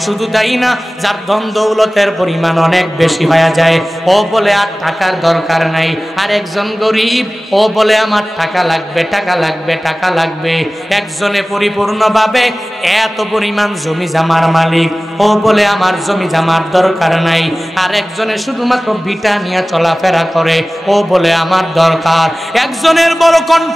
শুধু তাই না, যার ধন দৌলতের পরিমাণ অনেক বেশি হয়ে যায়। ও বলে, আর টাকার দরকার নাই। আর একজন গরিব, ও বলে, আমার টাকা লাগবে টাকা লাগবে টাকা লাগবে। একজনে পরিপূর্ণভাবে এত পরিমাণ জমি জামার মালিক। ও বলে, আমার জমি জামার দরকার নাই। আর একজনে শুধুমাত্র বিটা নিয়ে চলাফেরা করে। ও বলে, আমার দরকার। একজনের বড় কণ্ঠ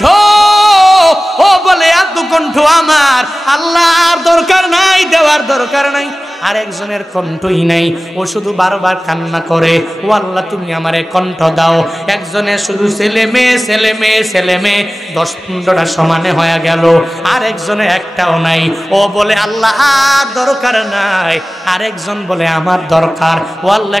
ও বলে এত কণ্ঠ আমার। আল্লাহ দরকার নাই দেওয়ার দরকার নাই। আরেকজনের কণ্ঠই নাই। ও শুধু বারবার কান্না করে। ও আল্লাহ, তুমি আমারে কণ্ঠ দাও। একজনে শুধু ছেলে মেয়ে ছেলে মেয়ে ছেলে মেয়ে। দশ পনেরোটা সমানে হয়ে গেল। আর একজনে একটাও নাই। ও বলে, আল্লাহ, আর দরকার নাই। আরেকজন বলে, আমার দরকার। ও আল্লাহ,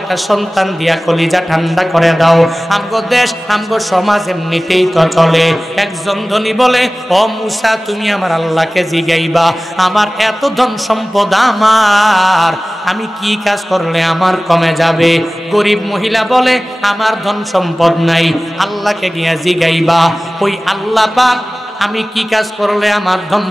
একটা সন্তান দিয়া কলিজা ঠান্ডা করে দাও। আমগো দেশ, আমগো সমাজ এমনিতেই তো চলে। একজন ধনী বলে, ও মুসা, তুমি আমার আল্লাহকে জিগাইবা। আমার এত ধন সম্পদ আমার। আমি কি কাজ করলে আমার কমে যাবে? গরিব মহিলা বলে, আমার ধন সম্পদ নাই, আল্লাহকে গিয়া জিগাইবা। ওই আল্লাহ পাক আমি কি কাজ করলে আমার ধন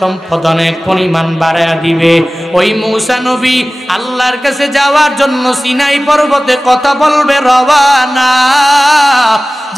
সম্পদ অনেক পরিমাণ বাড়ায়া দিবে? ওই মৌসা নবী আল্লাহর কাছে যাওয়ার জন্য সিনাই পর্বতে কথা বলবে রবানা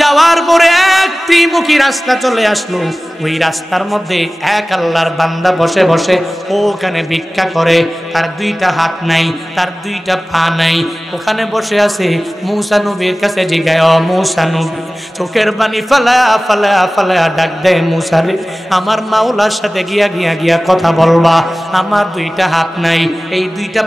যাওয়ার পরে এক ত্রিমুখী রাস্তা চলে আসলো। ওই রাস্তার মধ্যে এক আল্লাহর বান্দা বসে বসে ওখানে ভিক্ষা করে। তার দুইটা হাত নাই, তার দুইটা পা নাই। ওখানে বসে আছে মৌসা নবীর কাছে জিগায় ও মৌসা নবী, চোখের পানি ফালা ফালা ফালা ডাক দেয় মৌসা রে আমার মাওলার সাথে গিয়া গিয়া গিয়া কথা বলবা। আমার দুইটা হাত নাই, এই দুইটা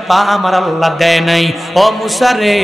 পা আমার আল্লাহ দেয় নাই। ও মুসা রে,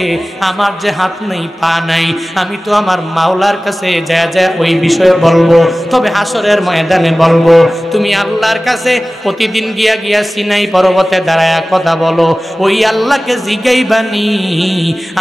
আমার যে হাত নেই, পা নাই। আমি তো আমার মাওলার কাছে যা যা ওই বিষয়ে বলব, তবে হাসরের ময়দানে বলব, তুমি আল্লাহর কাছে প্রতিদিন গিয়া গিয়া সিনাই পর্বতে দাঁড়ায়া কথা বলো। ওই আল্লাহকে জিগাইবানি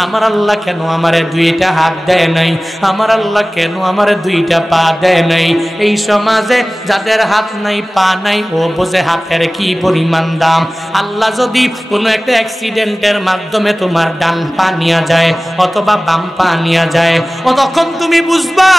আমার আল্লাহ কেন আমারে দুইটা হাত দেয় নাই? আমার আল্লাহ কেন আমারে দুইটা পা দেয় নাই? এই সমাজে যাদের হাত নাই, পা নাই, ও বোঝে হাতের কি পরিমাণ দাম। আল্লাহ যদি কোনো একটা অ্যাক্সিডেন্টের মাধ্যমে তোমার ডান পা নিয়ে যায়, অথবা বাম পা নিয়ে যায়, ও তখন তুমি বুঝবা,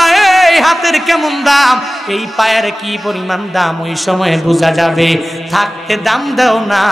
এই হাতের কেমন দাম? এই পায়ের কি পরিমাণ দাম? ওই সময় বোঝা যাবে, থাকতে দাম দেও না,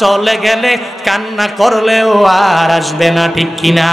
চলে গেলে কান্না করলেও আর আসবে না, ঠিক কিনা?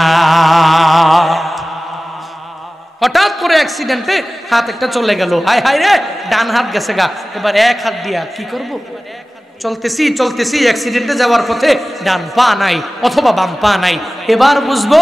হঠাৎ করে অ্যাক্সিডেন্টে হাত একটা চলে গেল। হায় হায় রে, ডান হাত গেছে গা। এবার এক হাত দিয়া কি করব? চলতেছি চলতেছি অ্যাক্সিডেন্টে যাওয়ার পথে ডান পা নাই অথবা বাম পা নাই। এবার বুঝব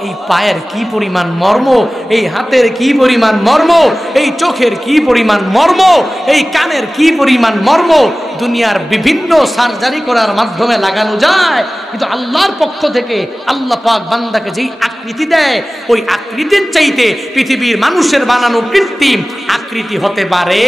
এই পায়ের কি পরিমাণ মর্ম? এই হাতের কি পরিমাণ মর্ম? এই চোখের কি পরিমাণ মর্ম? এই কানের কি পরিমাণ মর্ম? দুনিয়ার বিভিন্ন সার্জারি করার মাধ্যমে লাগানো যায়। কিন্তু আল্লাহর পক্ষ থেকে আল্লাহ পাক বান্দাকে যেই আকৃতি দেয়, ওই আকৃতির চাইতে পৃথিবীর মানুষের বানানো কৃত্রিম আকৃতি হতে পারে।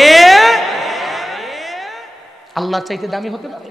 আল্লাহ চাইতে দামি হতে পারে?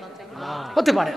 হতে পারে।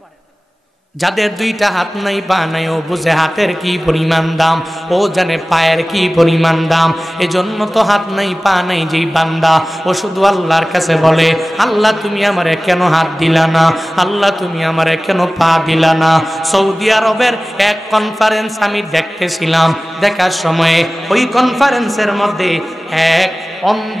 যাদের দুইটা হাত নাই পা নাই ও বুঝে হাতের কি পরিমাণ দাম, ও জানে পায়ের কি পরিমাণ দাম। এজন্য তো হাত নাই, পা নাই যেই বান্দা। ও শুধু আল্লাহর কাছে বলে, আল্লাহ, তুমি আমারে কেন হাত দিলা না? আল্লাহ, তুমি আমারে কেন পা দিলা না? সৌদি আরবের এক কনফারেন্স আমি দেখতেছিলাম। দেখার সময়ে ওই কনফারেন্সের মধ্যে এক অন্ধ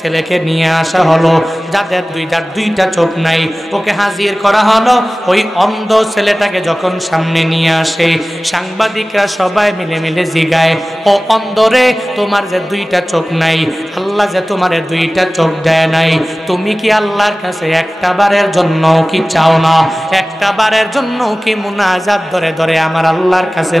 ছেলেকে নিয়ে আসা হলো। যাদের দুইটার দুইটা চোখ নাই, ওকে হাজির করা হলো। ওই অন্ধ ছেলেটাকে যখন সামনে নিয়ে আসে, সাংবাদিকরা সবাই মিলে মিলে জিগায়, ও অন্ধরে তোমার যে দুইটা চোখ নাই, আল্লাহ যে তোমার দুইটা চোখ দেয় নাই, তুমি কি আল্লাহর কাছে একটা বারের জন্য কি চাও না? একটা বারের জন্য কি মুনাজাত ধরে ধরে আমার আল্লাহর কাছে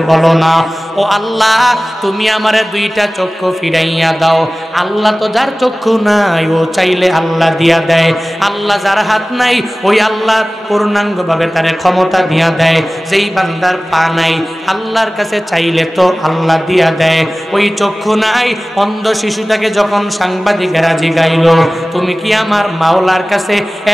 বলো না? ও আল্লাহ, তুমি আমার দুইটা চক্ষু ফিরাইয়া দাও। আল্লাহ তো যার চক্ষু নাই, ও চাইলে আল্লাহ দিয়া দেয়। আল্লাহ যার হাত নাই, ওই আল্লাহ পূর্ণাঙ্গভাবে তার ক্ষমতা দিয়া দেয়। যেই বান্দার পা নাই, আল্লাহর কাছে চাইলে তো আল্লাহ দিয়া দেয়। ওই চক্ষু নাই, অন্ধ শিশুটাকে যখন সাংবাদিকেরা জিগাইল তুমি কি আমার মাওলার কাছে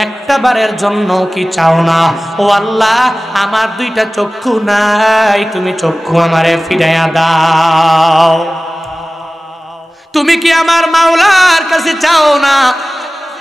একটা বারের জন্য কি চাও না? ও আল্লাহ, আমার দুইটা চক্ষু নাই, তুমি চক্ষু আমারে ফিরাইয়া দাও। তুমি কি আমার মাওলার কাছে চাও না?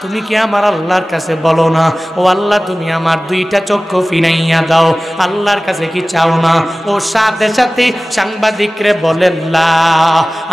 তুমি কি আমার আল্লাহর কাছে বলো না? ও আল্লাহ, তুমি আমার দুইটা চক্ষু ফিরাইয়া দাও। আল্লাহর কাছে কি চাও না? ও সাথে সাথে সাংবাদিকরে বলে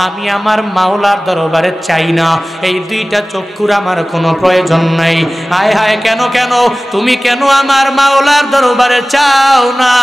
আমি আমার মাওলার দরবারে চাই না। এই দুইটা চক্ষুর আমার কোনো প্রয়োজন নাই। হায় হায়, কেন কেন? তুমি কেন আমার মাওলার দরবারে চাও না?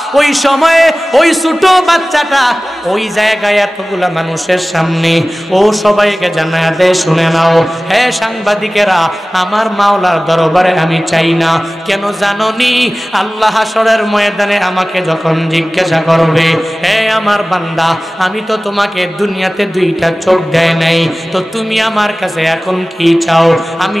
ওই সময়ে ওই ছোট বাচ্চাটা ওই জায়গায় এতগুলা মানুষের সামনে ও সবাইকে জানায় দে শুনে নাও। হে সাংবাদিকেরা, আমার মাওলার দরবারে আমি চাই না। কেন জাননি আল্লাহ হাসরের ময়দানে আমাকে যখন জিজ্ঞাসা করবে, হে আমার বান্দা, আমি তো তোমাকে দুনিয়াতে দুইটা চোখ দেয় নাই, তো তুমি আমার কাছে এখন কি চাও? আমি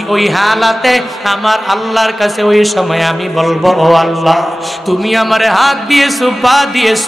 ওই হালাতে আমার আল্লাহর কাছে ওই সময় আমি বলব, ও আল্লাহ, তুমি আমার হাত দিয়েছ, পা দিয়েছ,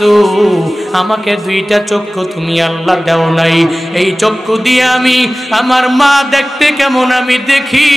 আমাকে দুইটা চক্ষু তুমি আল্লাহ দেও নাই। এই চক্ষু দিয়ে আমি আমার মা দেখতে কেমন আমি দেখি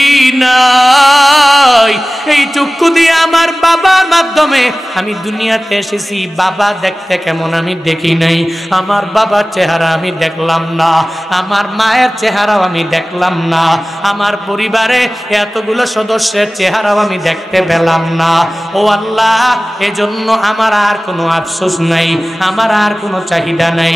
নাই। এই চক্ষু দিয়ে আমার বাবার মাধ্যমে আমি দুনিয়াতে এসেছি, বাবা দেখতে কেমন আমি দেখি নাই। আমার বাবার চেহারা আমি দেখলাম না, আমার মায়ের চেহারাও আমি দেখলাম না, আমার পরিবারে এতগুলো সদস্যের চেহারাও আমি দেখতে পেলাম না। ও আল্লাহ, এজন্য আমার আর কোনো আফসোস নাই, আমার আর কোনো চাহিদা নাই।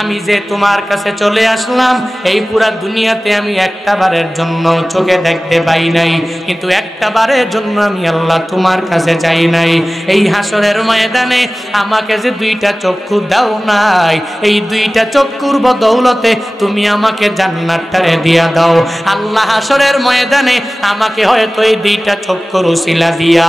আমি যে তোমার কাছে চলে আসলাম, এই পুরা দুনিয়াতে আমি একটা বারের জন্য চোখে দেখতে পাই নাই। কিন্তু একটা বারের জন্য আমি আল্লাহ তোমার কাছে যাই নাই। এই হাসরের ময়দানে আমাকে যে দুইটা চক্ষু দাও নাই, এই দুইটা চক্ষুর বদৌলতে তুমি আমাকে জান্নাতটারে দিয়া দাও। আল্লাহ হাসরের ময়দানে আমাকে হয়তো এই দুইটা চক্ষুর উসিলা দিয়া,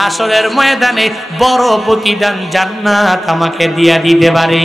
হাসরের ময়দানে বড় প্রতিদান জান্নাত আমাকে দিয়া দিতে পারে।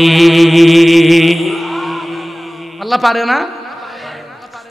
আল্লাহ পারে না?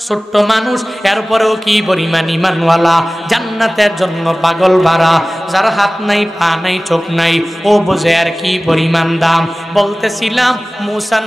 ছোট্ট মানুষ এরপরেও কি পরিমাণ ইমানওয়ালা? জান্নাতের জন্য পাগল ভাড়া যার হাত নাই, পা নাই, চোখ নাই, ও বোঝে আর কি পরিমাণ দাম? বলতেছিলাম, মূসা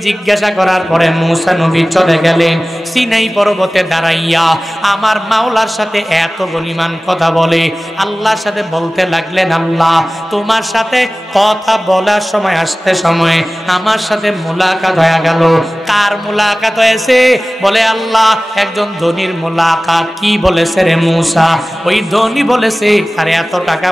জিজ্ঞাসা করার পরে মূসা নবী চলে গেলেন, সিনাই পর্বতে দাঁড়াইয়া আমার মাওলার সাথে এত পরিমাণ কথা বলে, আল্লাহর সাথে বলতে লাগলেন, আল্লাহ, তোমার সাথে কথা বলার সময় আসতে সময় আমার সাথে মোলাকাত হয়ে গেল। কার মোলাকাত হয়েছে? বলে আল্লাহ একজন ধনির মোলাকাত কি বলেছে রে মূসা? ওই ধনী বলেছে, আরে এত টাকা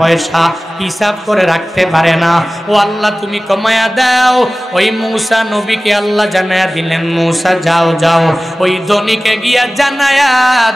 পয়সা হিসাব করে রাখতে পারে না। ও আল্লাহ, তুমি কমায়া দাও। ওই মূসা নবীকে আল্লাহ জানায়া দিলেন, মূসা, যাও যাও। ওই ধনীকে গিয়া জানায়া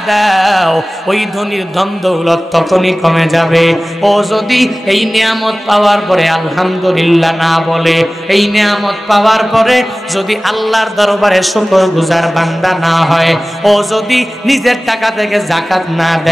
দাও। ওই ধনীর ধন দৌলত তখনই কমে যাবে। ও যদি এই নিয়ামত পাওয়ার পরে আলহামদুলিল্লাহ না বলে, এই নিয়ামত পাওয়ার পরে যদি আল্লাহর দরবারে শুকর গুজার বান্দা না হয় ও যদি নিজের টাকা থেকে জাকাত না দেয়